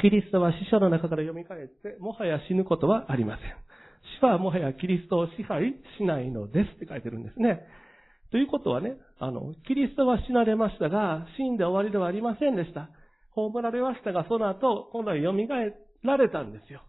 キリストは死者の中から蘇って、もはや死ぬことはありません。死はもはやキリストを支配しないのですって書いてるんですね。ということはね、あの、キリストは死なれましたが、死んで終わりではありませんでした。葬られましたが、その後、今度は蘇られたんですよ。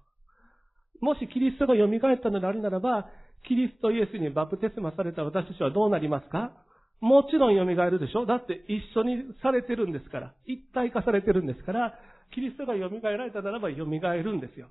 もしキリストが蘇ったのであるならば、キリストイエスにバプテスマされた私たちはどうなりますか？もちろん蘇るでしょ？だって一緒にされてるんですから。一体化されてるんですから、キリストが蘇られたならば蘇るんですよ。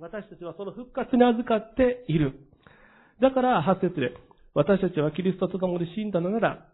私たちはその復活に預かっている。だから、8節で、私たちはキリストと共に死んだのなら、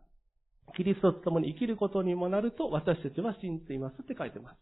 キリストと共に生きることにもなると私たちは信じていますって書いてます。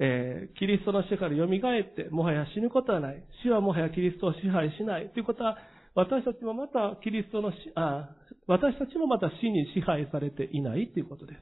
えー、キリストの死から蘇って、もはや死ぬことはない。死はもはやキリストを支配しない。ということは、私たちもまたキリストの死、あ、私たちもまた死に支配されていないということです。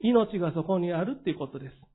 命がそこにあるということです。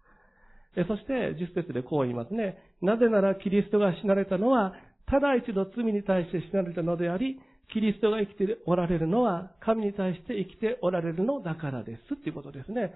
そして、十節でこう言いますね。なぜならキリストが死なれたのは、ただ一度罪に対して死なれたのであり、キリストが生きておられるのは、神に対して生きておられるのだからです。っていうことですね。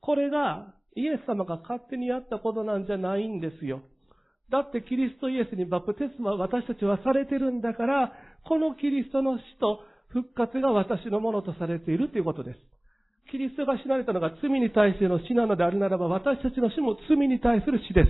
これが、イエス様が勝手にやったことなんじゃないんですよ。だってキリストイエスにバプテスマ私たちはされてるんだから、このキリストの死と復活が私のものとされているということです。キリストが死なれたのが罪に対しての死なのであるならば、私たちの死も罪に対する死です。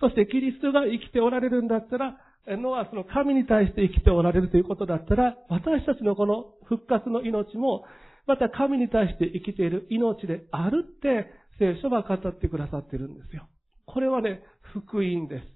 そしてキリストが生きておられるんだったら、のはその神に対して生きておられるということだったら、私たちのこの復活の命も、また神に対して生きている命であるって聖書は語ってくださってるんですよ。これはね、福音です。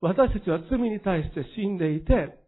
私たちは罪に対して死んでいて、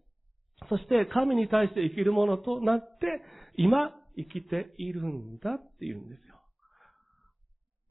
そして神に対して生きるものとなって、今生きているんだっていうんですよ。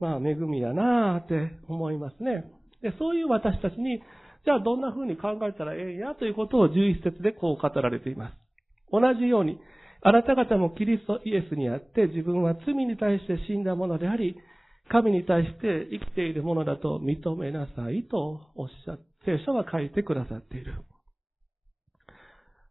まあ、恵みやなーって思いますね。で、そういう私たちに、じゃあどんな風に考えたらええんやということを11節でこう語られています。同じように、あなた方もキリストイエスにあって自分は罪に対して死んだものであり、神に対して生きているものだと認めなさいとおっしゃって、聖書は書いてくださっている。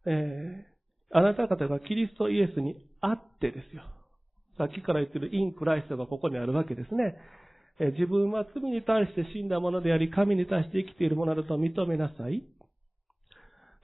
えー、あなた方がキリストイエスにあってですよ。さっきから言ってるインクライストがここにあるわけですね。自分は罪に対して死んだものであり、神に対して生きているものだと認めなさい。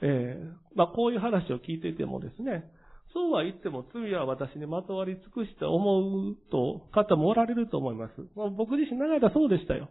えー、まあ、こういう話を聞いていてもですね、そうは言っても罪は私にまとわり尽くして思うと方もおられると思います。僕自身長い間そうでしたよ。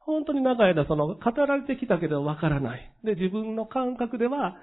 本当に長い間その語られてきたけどわからない。で、自分の感覚では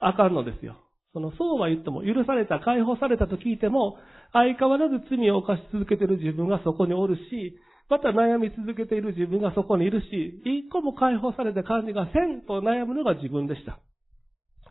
あかんのですよ。その、そうは言っても、許された、解放されたと聞いても、相変わらず罪を犯し続けている自分がそこにおるし、また悩み続けている自分がそこにいるし、一個も解放された感じがせんと悩むのが自分でした。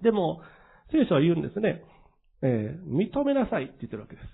でも、聖書は言うんですね。えー、認めなさいって言ってるわけです。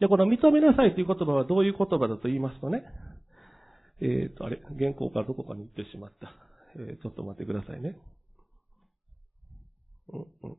で、この認めなさいという言葉はどういう言葉だと言いますとね、えっ、ー、と、あれ、原稿からどこかに行ってしまった。えー、ちょっと待ってくださいね。うん、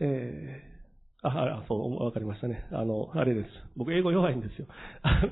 えー、あ、あ、そう、わかりましたね。あの、あれです。僕、英語弱いんですよ。あの、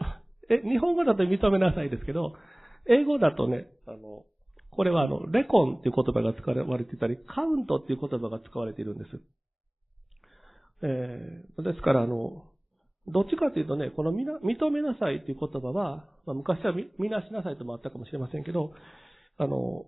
え、日本語だと認めなさいですけど、英語だとね、あの、これはあの、レコンっていう言葉が使われてたり、カウントっていう言葉が使われているんです。えー、ですからあの、どっちかというとね、このみな認めなさいという言葉は、まあ、昔はみなしなさいともあったかもしれませんけど、あの、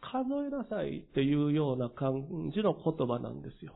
数えなさいっていうような感じの言葉なんですよ。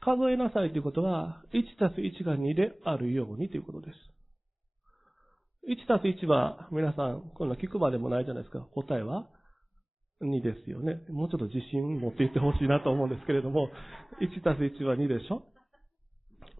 数えなさいということは、1たす1が2であるようにということです。1たす1は、皆さん、こんな聞くまでもないじゃないですか。答えは2ですよね。もうちょっと自信持っていってほしいなと思うんですけれども、1たす1は2でしょ？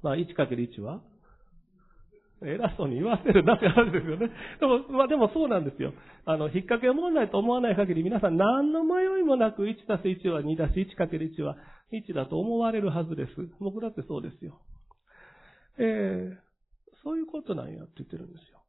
まあ、1かける1は偉そうに言わせるだけあるんですよね。でも、まあでもそうなんですよ。あの、引っ掛け問題と思わない限り皆さん何の迷いもなく1たす1は2だし、1かける1は1だと思われるはずです。僕だってそうですよ。えー、そういうことなんやって言ってるんですよ。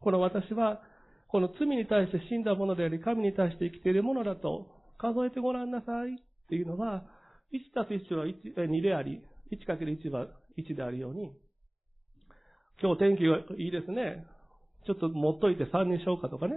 この私は、この罪に対して死んだものであり、神に対して生きているものだと数えてごらんなさいっていうのは、1たす1は 1, 2であり、1×1 は1であるように、今日天気がいいですね。ちょっと持っといて3にしようかとかね。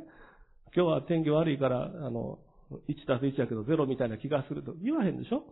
今日は天気悪いから、あの、1たす1だけど0みたいな気がすると言わへんでしょ？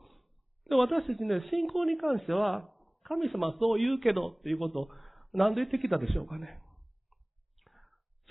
で私たちね、信仰に関しては、神様はそう言うけどっていうことを何で言ってきたでしょうかね？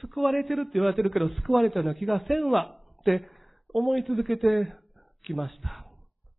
救われてるって言われてるけど、救われたような気がせんわって思い続けてきました。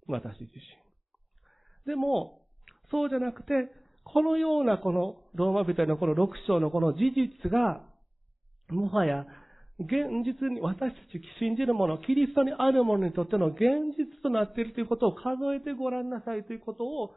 私自身。でも、そうじゃなくて、このようなこのローマ人のこの6章のこの事実が、もはや現実に私たち信じるもの、キリストにあるものにとっての現実となっているということを数えてごらんなさいということを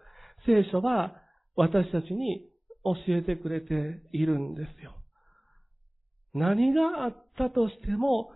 聖書は私たちに教えてくれているんですよ。何があったとしても、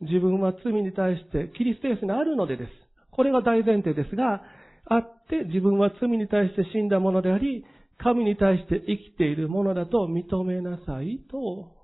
自分は罪に対してキリストイエスにあるのでです。これが大前提ですが、あって自分は罪に対して死んだものであり、神に対して生きているものだと認めなさいと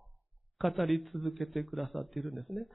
語り続けてくださっているんですね。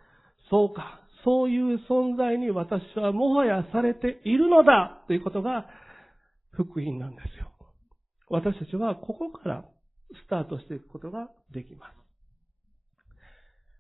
そうか。そういう存在に私はもはやされているのだということが福音なんですよ。私たちはここからスタートしていくことができます。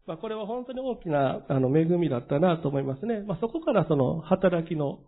まあ、これは本当に大きなあの恵みだったなと思いますね。まあ、そこからその働きの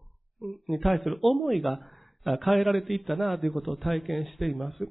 に対する思いが変えられていったなということを体験しています。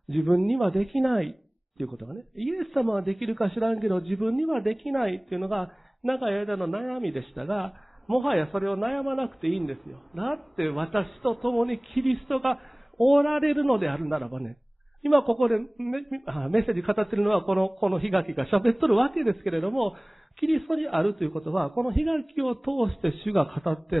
自分にはできないということがね、イエス様はできるか知らんけど自分にはできないっていうのが長い間の悩みでしたが、もはやそれを悩まなくていいんですよ。だって私と共にキリストがおられるのであるならばね、今ここでメッセージ語ってるのはこの、この日書きが喋っとるわけですけれども、キリストにあるということは、この日書きを通して主が語って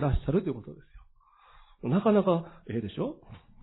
らっしゃるということです。なかなかええでしょ？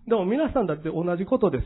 でも皆さんだって同じことです。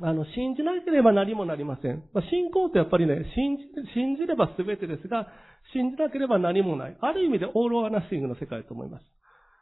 あの、信じなければ何もなりません。まあ、信仰ってやっぱりね、信じ、信じれば全てですが、信じなければ何もない。ある意味でオールアナッシングの世界だと思います。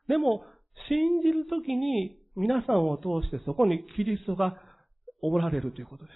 でも、信じるときに皆さんを通してそこにキリストがおられるということです。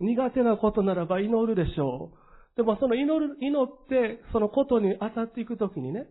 苦手なことならば祈るでしょう。でもその祈る、祈ってそのことに当たっていくときにね、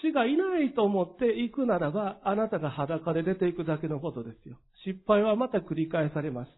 死がいないと思っていくならば、あなたが裸で出ていくだけのことですよ。失敗はまた繰り返されます。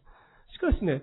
しかしね、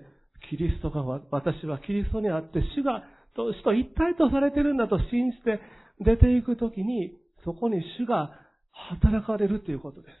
キリストが、私はキリストにあって、死が、死と一体とされてるんだと信じて出ていくときに、そこに主が働かれるということです。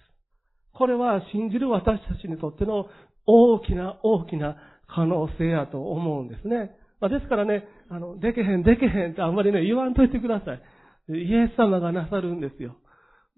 これは信じる私たちにとっての大きな大きな可能性やと思うんですね。まあ、ですからね、あの、でけへんでけへんってあんまりね、言わんといてください。イエス様がなさるんですよ。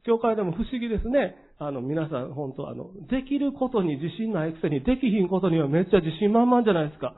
教会でも不思議ですね。あの、皆さん、本当あの、できることに自信ないくせに、できひんことにはめっちゃ自信満々じゃないですか。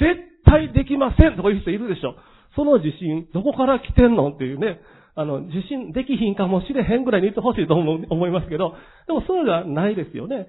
絶対できませんとか言う人いるでしょ。その自信、どこから来てんのっていうね。あの、自信できひんかもしれへんぐらいに言ってほしいと思いますけど、でもそうじゃないですよね。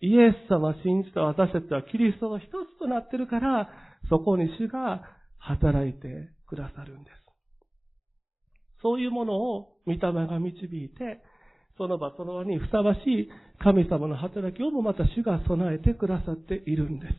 イエス様信じた私たちはキリストの一つとなってるから、そこに主が働いてくださるんです。そういうものを御霊が導いて、その場その場にふさわしい神様の働きをもまた主が備えてくださっているんです。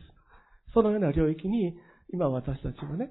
そのような領域に今私たちもね、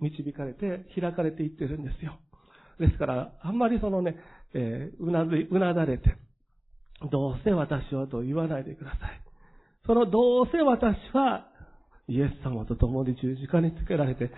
導かれて開かれていってるんですよ。ですから、あんまりそのね、えー、うなずい、うなだれて、どうせ私はと言わないでください。そのどうせ私はイエス様と共に十字架につけられて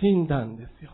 死んだんですよ。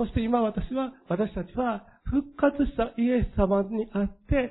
そして今私は、私たちは復活したイエス様にあって、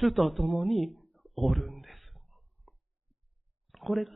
主と共におるんです。これが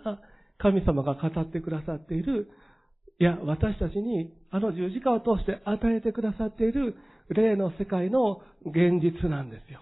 神様が語ってくださっている、いや、私たちにあの十字架を通して与えてくださっている霊の世界の現実なんですよ。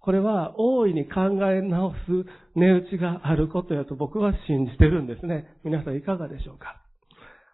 これは大いに考え直す値打ちがあることやと僕は信じてるんですね。皆さんいかがでしょうか？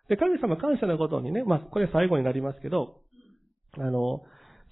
で、神様感謝なことにね、まあ、これ最後になりますけど、あの、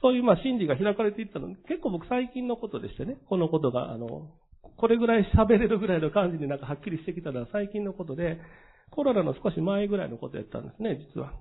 そういうまあ真理が開かれていったの、結構僕最近のことでしてね、このことが、あの、これぐらい喋れるぐらいの感じになんかはっきりしてきたのは最近のことで、コロナの少し前ぐらいのことやったんですね、実は。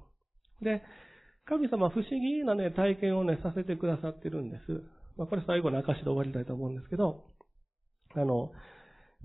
で、神様不思議なね、体験をね、させてくださってるんです。まあ、これ最後の証で終わりたいと思うんですけど、あの、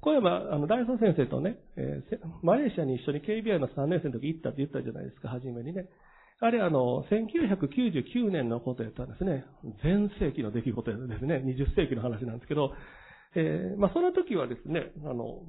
こういえば、あの、大佐先生とね、えー、マレーシアに一緒に KBI の3年生の時行ったって言ったじゃないですか、初めにね。あれ、あの、1999年のことやったんですね。前世紀の出来事ですね。20世紀の話なんですけど、えー、まあ、その時はですね、あの、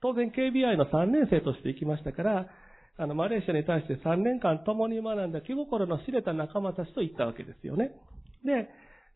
当然 KBI の3年生として行きましたから、あの、マレーシアに対して3年間共に学んだ気心の知れた仲間たちと行ったわけですよね。で、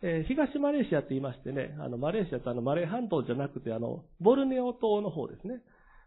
えー、東マレーシアって言いましてね、あの、マレーシアってあの、マレー半島じゃなくて、あの、ボルネオ島の方ですね。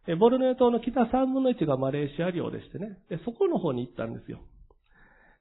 えボルネオ島の北3分の1がマレーシア領でしてね、でそこの方に行ったんですよ。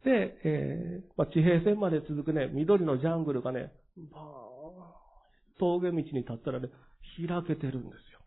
で、えー、まあ、地平線まで続くね、緑のジャングルがね、ばー峠道に立ったらね、開けてるんですよ。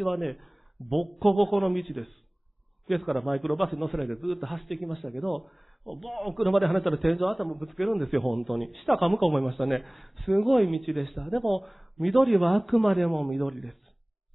道はね、ボッコボコの道です。ですからマイクロバスに乗せないでずっと走ってきましたけど、ボーン車で跳ねたら天井頭ぶつけるんですよ、本当に。舌噛むか思いましたね。すごい道でした。でも、緑はあくまでも緑です。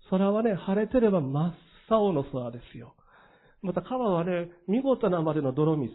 空はね、晴れてれば真っ青の空ですよ。また川はね、見事なまでの泥水。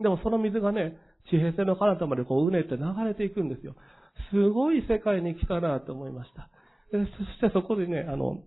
でもその水がね、地平線の彼方までこううねって流れていくんですよ。すごい世界に来たなと思いました。そしてそこでね、あの、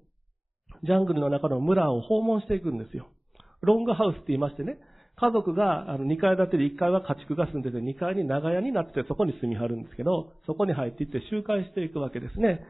ジャングルの中の村を訪問していくんですよ。ロングハウスって言いましてね、家族があの2階建てで1階は家畜が住んでて2階に長屋になってそこに住みはるんですけど、そこに入っていって集会していくわけですね。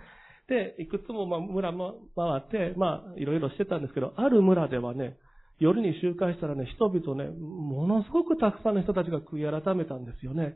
で、いくつもま村も回って、まあいろいろしてたんですけど、ある村ではね、夜に集会したらね、人々ね、ものすごくたくさんの人たちが悔い改めたんですよね。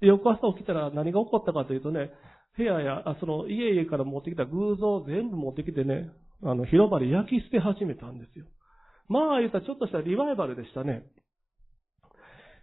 で、翌朝起きたら何が起こったかというとね、部屋や、あその家々から持ってきた偶像を全部持ってきてね、あの、広場で焼き捨て始めたんですよ。まあ言ったらちょっとしたリバイバルでしたね。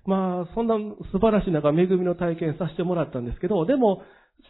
まあ、そんな素晴らしいなんか恵みの体験させてもらったんですけど、でも、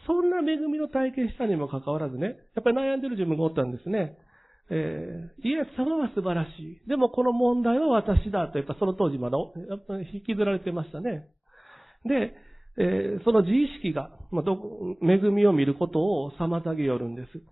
そんな恵みの体験したにもかかわらずね、やっぱり悩んでる自分がおったんですね。えー、イエス様は素晴らしい。でもこの問題は私だと、やっぱその当時まだ、やっぱ引きずられてましたね。で、えー、その自意識が、まあ、ど恵みを見ることを妨げよるんです。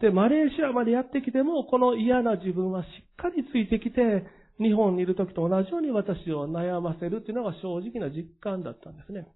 で、マレーシアまでやってきても、この嫌な自分はしっかりついてきて、日本にいる時と同じように私を悩ませるっていうのが正直な実感だったんですね。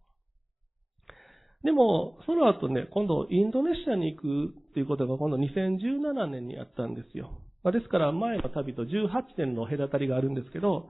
でも、その後ね、今度インドネシアに行くっていうことが今度2017年にあったんですよ。ですから前の旅と18年の隔たりがあるんですけど、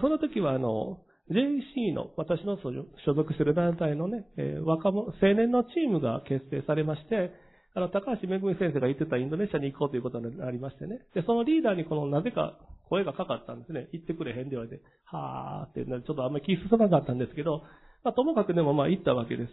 その時はあの、JC の私の所属する団体のね、若者、青年のチームが結成されまして、あの、高橋めぐみ先生が言ってたインドネシアに行こうということになりましてね。で、そのリーダーにこの、なぜか声がかかったんですね。行ってくれへんって言われて、はーって、ちょっとあんまり気進まなかったんですけど、まあ、ともかくでもまあ行ったわけです。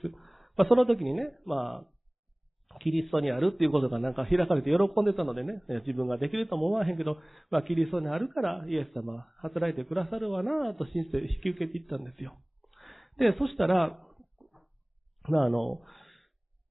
まあ、その時にね、まあ、キリストにあるっていうことがなんか開かれて喜んでたのでね、自分ができるとも思わへんけど、まあキリストにあるからイエス様働いてくださるわなぁと信じて引き受けていったんですよ。で、そしたら、まああの、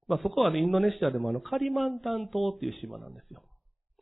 まあそこはね、インドネシアでもあのカリマンタン島っていう島なんですよ。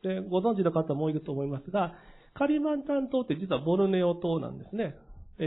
で、ご存知の方も多いと思いますが、カリマンタン島って実はボルネオ島なんですね。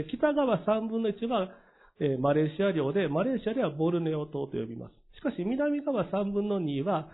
北側3分の1はマレーシア領で、マレーシアではボルネオ島と呼びます。しかし南側3分の2は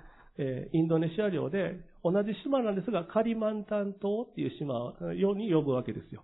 インドネシア領で同じ島なんですが、カリマンタン島っていう島ように呼ぶわけですよ。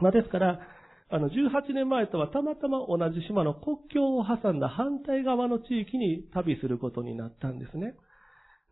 まあ、ですから、あの、18年前とはたまたま同じ島の国境を挟んだ反対側の地域に旅することになったんですね。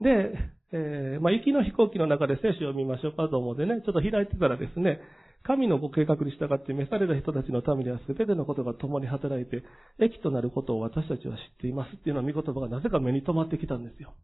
で、えー、まあ、行きの飛行機の中で聖書を見ましょうかと思ってね、ちょっと開いてたらですね、神のご計画に従って召された人たちのためには全てのことが共に働いて、益となることを私たちは知っていますっていうのは見言葉がなぜか目に留まってきたんですよ。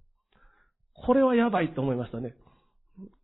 これはやばいと思いましたね。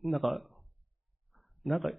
なんか、なんか、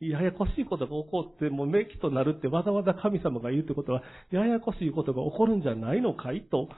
ややこしいことが起こって、もうめきとなるってわざわざ神様が言うってことは、ややこしいことが起こるんじゃないのかいと、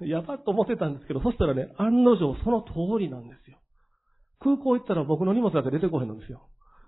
やばっと思ってたんですけど、そしたらね、案の定その通りなんですよ。空港行ったら僕の荷物だけ出てこへんのですよ。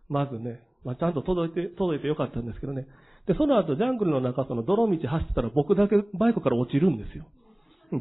まずね、まあ、ちゃんと届いて、届いてよかったんですけどね。で、その後ジャングルの中、その泥道走ってたら僕だけバイクから落ちるんですよ。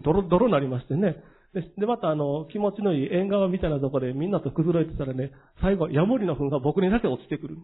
泥、泥になりましてね。で、またあの、気持ちのいい縁側みたいなとこでみんなと崩れてたらね、最後、ヤモリの糞が僕にだけ落ちてくる。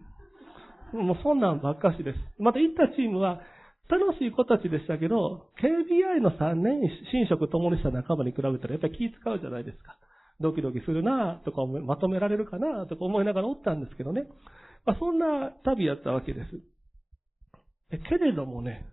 もうそんなんばっかしです。また行ったチームは、楽しい子たちでしたけど、KBI の3年寝食共にした仲間に比べたらやっぱり気使うじゃないですか。ドキドキするなとかまとめられるかなとか思いながらおったんですけどね。まあ、そんな旅やったわけです。けれどもね、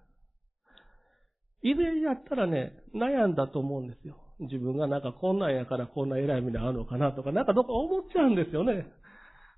以前やったらね、悩んだと思うんですよ。自分がなんかこんなんやからこんな偉い目に遭うのかなとか、なんかどっか思っちゃうんですよね。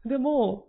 でも、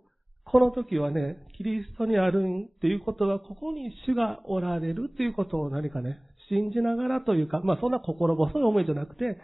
この時はね、キリストにあるんっていうことは、ここに主がおられるっていうことを何かね、信じながらというか、まあそんな心細い思いじゃなくて、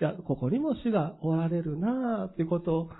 いや、ここにも主がおられるなっていうこと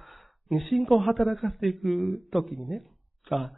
に信仰を働かせていく時にね、あ、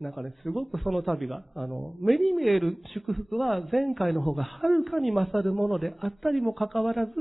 なんかね、すごくその旅が、あの、目に見える祝福は前回の方がはるかに勝るものであったにもかかわらず、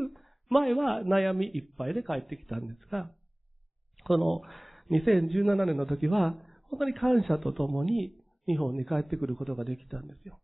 前は悩みいっぱいで帰ってきたんですが、この2017年の時は、本当に感謝とともに日本に帰ってくることができたんですよ。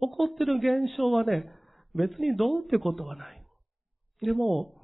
起こってる現象はね、別にどうってことはない。でも、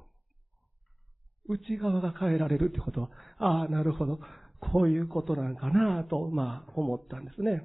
内側が変えられるってことは、ああ、なるほど。こういうことなんかなと、まあ、思ったんですね。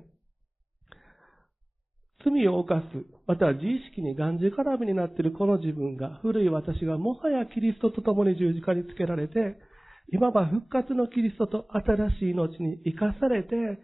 罪を犯す、または自意識にがんじがらみになっているこの自分が、古い私がもはやキリストと共に十字架につけられて、今は復活のキリストと新しい命に生かされて、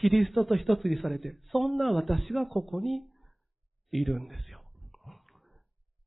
キリストと一つにされて、そんな私がここにいるんですよ。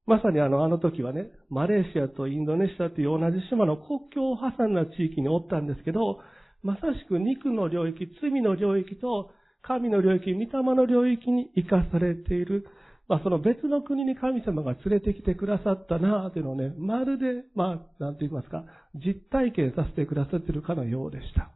まさにあの、あの時はね、マレーシアとインドネシアという同じ島の国境を挟んだ地域におったんですけど、まさしく肉の領域、罪の領域と神の領域、御霊の領域に生かされているまあ、その別の国に神様が連れてきてくださったなというのをね、まるで、まあ、なんて言いますか、実体験させてくださっているかのようでした。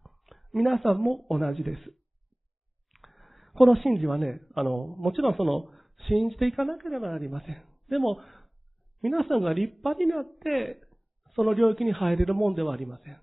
皆さんも同じです。この信じはね、あの、もちろんその、信じていかなければなりません。でも、皆さんが立派になって、その領域に入れるもんではありません。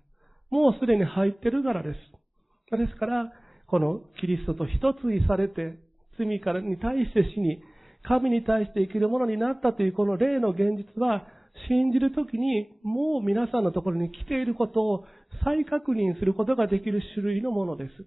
もうすでに入ってるからです。ですから、このキリストと一つにされて、罪からに対して死に、神に対して生きるものになったというこの霊の現実は、信じるときにもう皆さんのところに来ていることを再確認することができる種類のものです。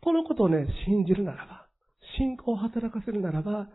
このことをね、信じるならば、信仰を働かせるならば、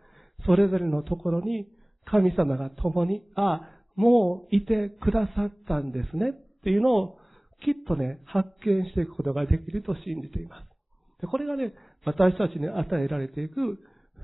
それぞれのところに神様が共に、ああ、もういてくださったんですねっていうのをきっとね、発見していくことができると信じています。でこれがね、私たちに与えられていく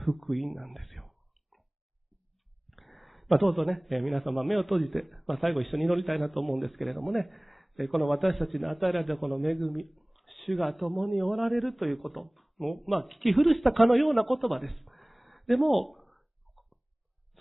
福音なんですよ。まあ、どうぞね、えー、皆様目を閉じて、まあ、最後一緒に祈りたいなと思うんですけれどもね、え、この私たちに与えられたこの恵み、主が共におられるということ、もう、まあ、聞き古したかのような言葉です。でも、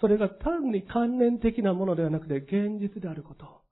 それが単に関連的なものではなくて現実であること。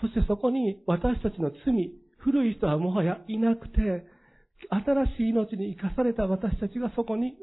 そしてそこに私たちの罪、古い人はもはやいなくて、新しい命に生かされた私たちがそこに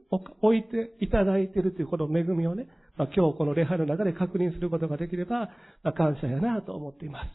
置いていただいているというこの恵みをね、まあ、今日この礼拝の中で確認することができれば、まあ、感謝やなと思っています。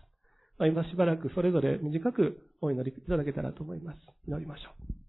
まあ、今しばらくそれぞれ短くお祈りいただけたらと思います。祈りましょう。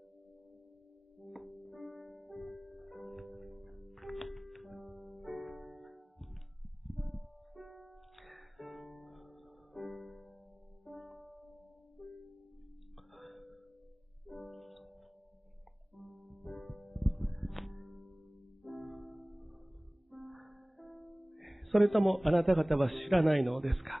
それともあなた方は知らないのですか？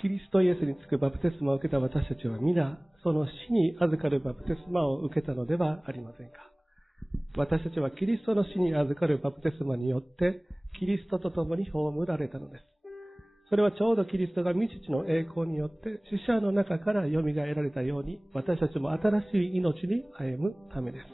キリストイエスにつくバプテスマを受けた私たちは皆、その死に預かるバプテスマを受けたのではありませんか？私たちはキリストの死に預かるバプテスマによって、キリストと共に葬られたのです。それはちょうどキリストが未知の栄光によって死者の中から蘇られたように、私たちも新しい命に歩むためです。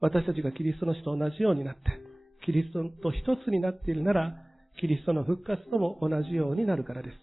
私たちがキリストの死と同じようになって、キリストと一つになっているなら、キリストの復活とも同じようになるからです。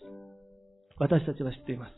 私たちは知っています。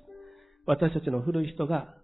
私たちの古い人が、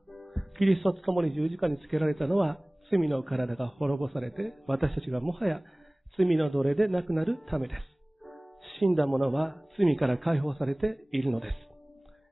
キリストと共に十字架につけられたのは、罪の体が滅ぼされて、私たちがもはや罪の奴隷でなくなるためです。死んだ者は罪から解放されているのです。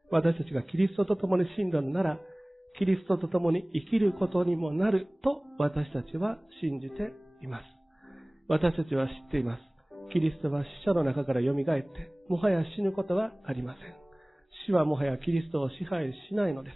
私たちがキリストと共に死んだのなら、キリストと共に生きることにもなると私たちは信じています。私たちは知っています。キリストは死者の中から蘇って、もはや死ぬことはありません。死はもはやキリストを支配しないのです。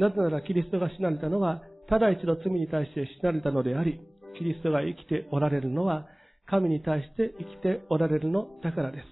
なぜならキリストが死なれたのは、ただ一度罪に対して死なれたのであり、キリストが生きておられるのは、神に対して生きておられるのだからです。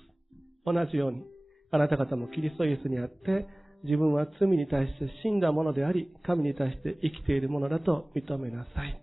同じように、あなた方もキリストイエスにあって、自分は罪に対して死んだものであり、神に対して生きているものだと認めなさい。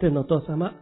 天のお父様、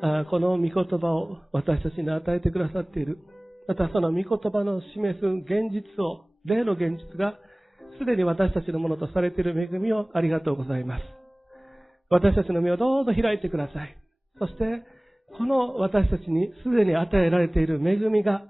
この御言葉を私たちに与えてくださっている。またその御言葉の示す現実を、例の現実が、すでに私たちのものとされている恵みをありがとうございます。私たちの目をどうぞ開いてください。そして、この私たちにすでに与えられている恵みが、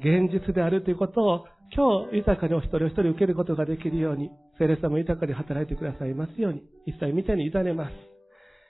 現実であるということを今日豊かにお一人お一人受けることができるように、聖霊様豊かに働いてくださいますように、一切見てに委ねます。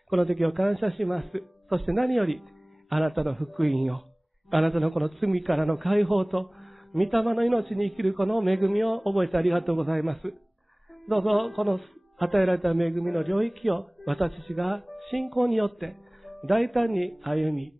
この時を感謝します。そして何より、あなたの福音を、あなたのこの罪からの解放と、御霊の命に生きるこの恵みを覚えてありがとうございます。どうぞ、この与えられた恵みの領域を私たちが信仰によって大胆に歩み、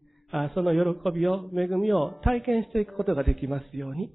その喜びを、恵みを体験していくことができますように、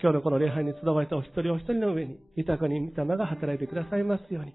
今日のこの礼拝に集われたお一人お一人の上に豊かに御霊が働いてくださいますように、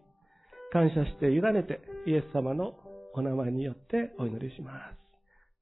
感謝して委ねてイエス様のお名前によってお祈りします。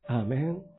アーメン。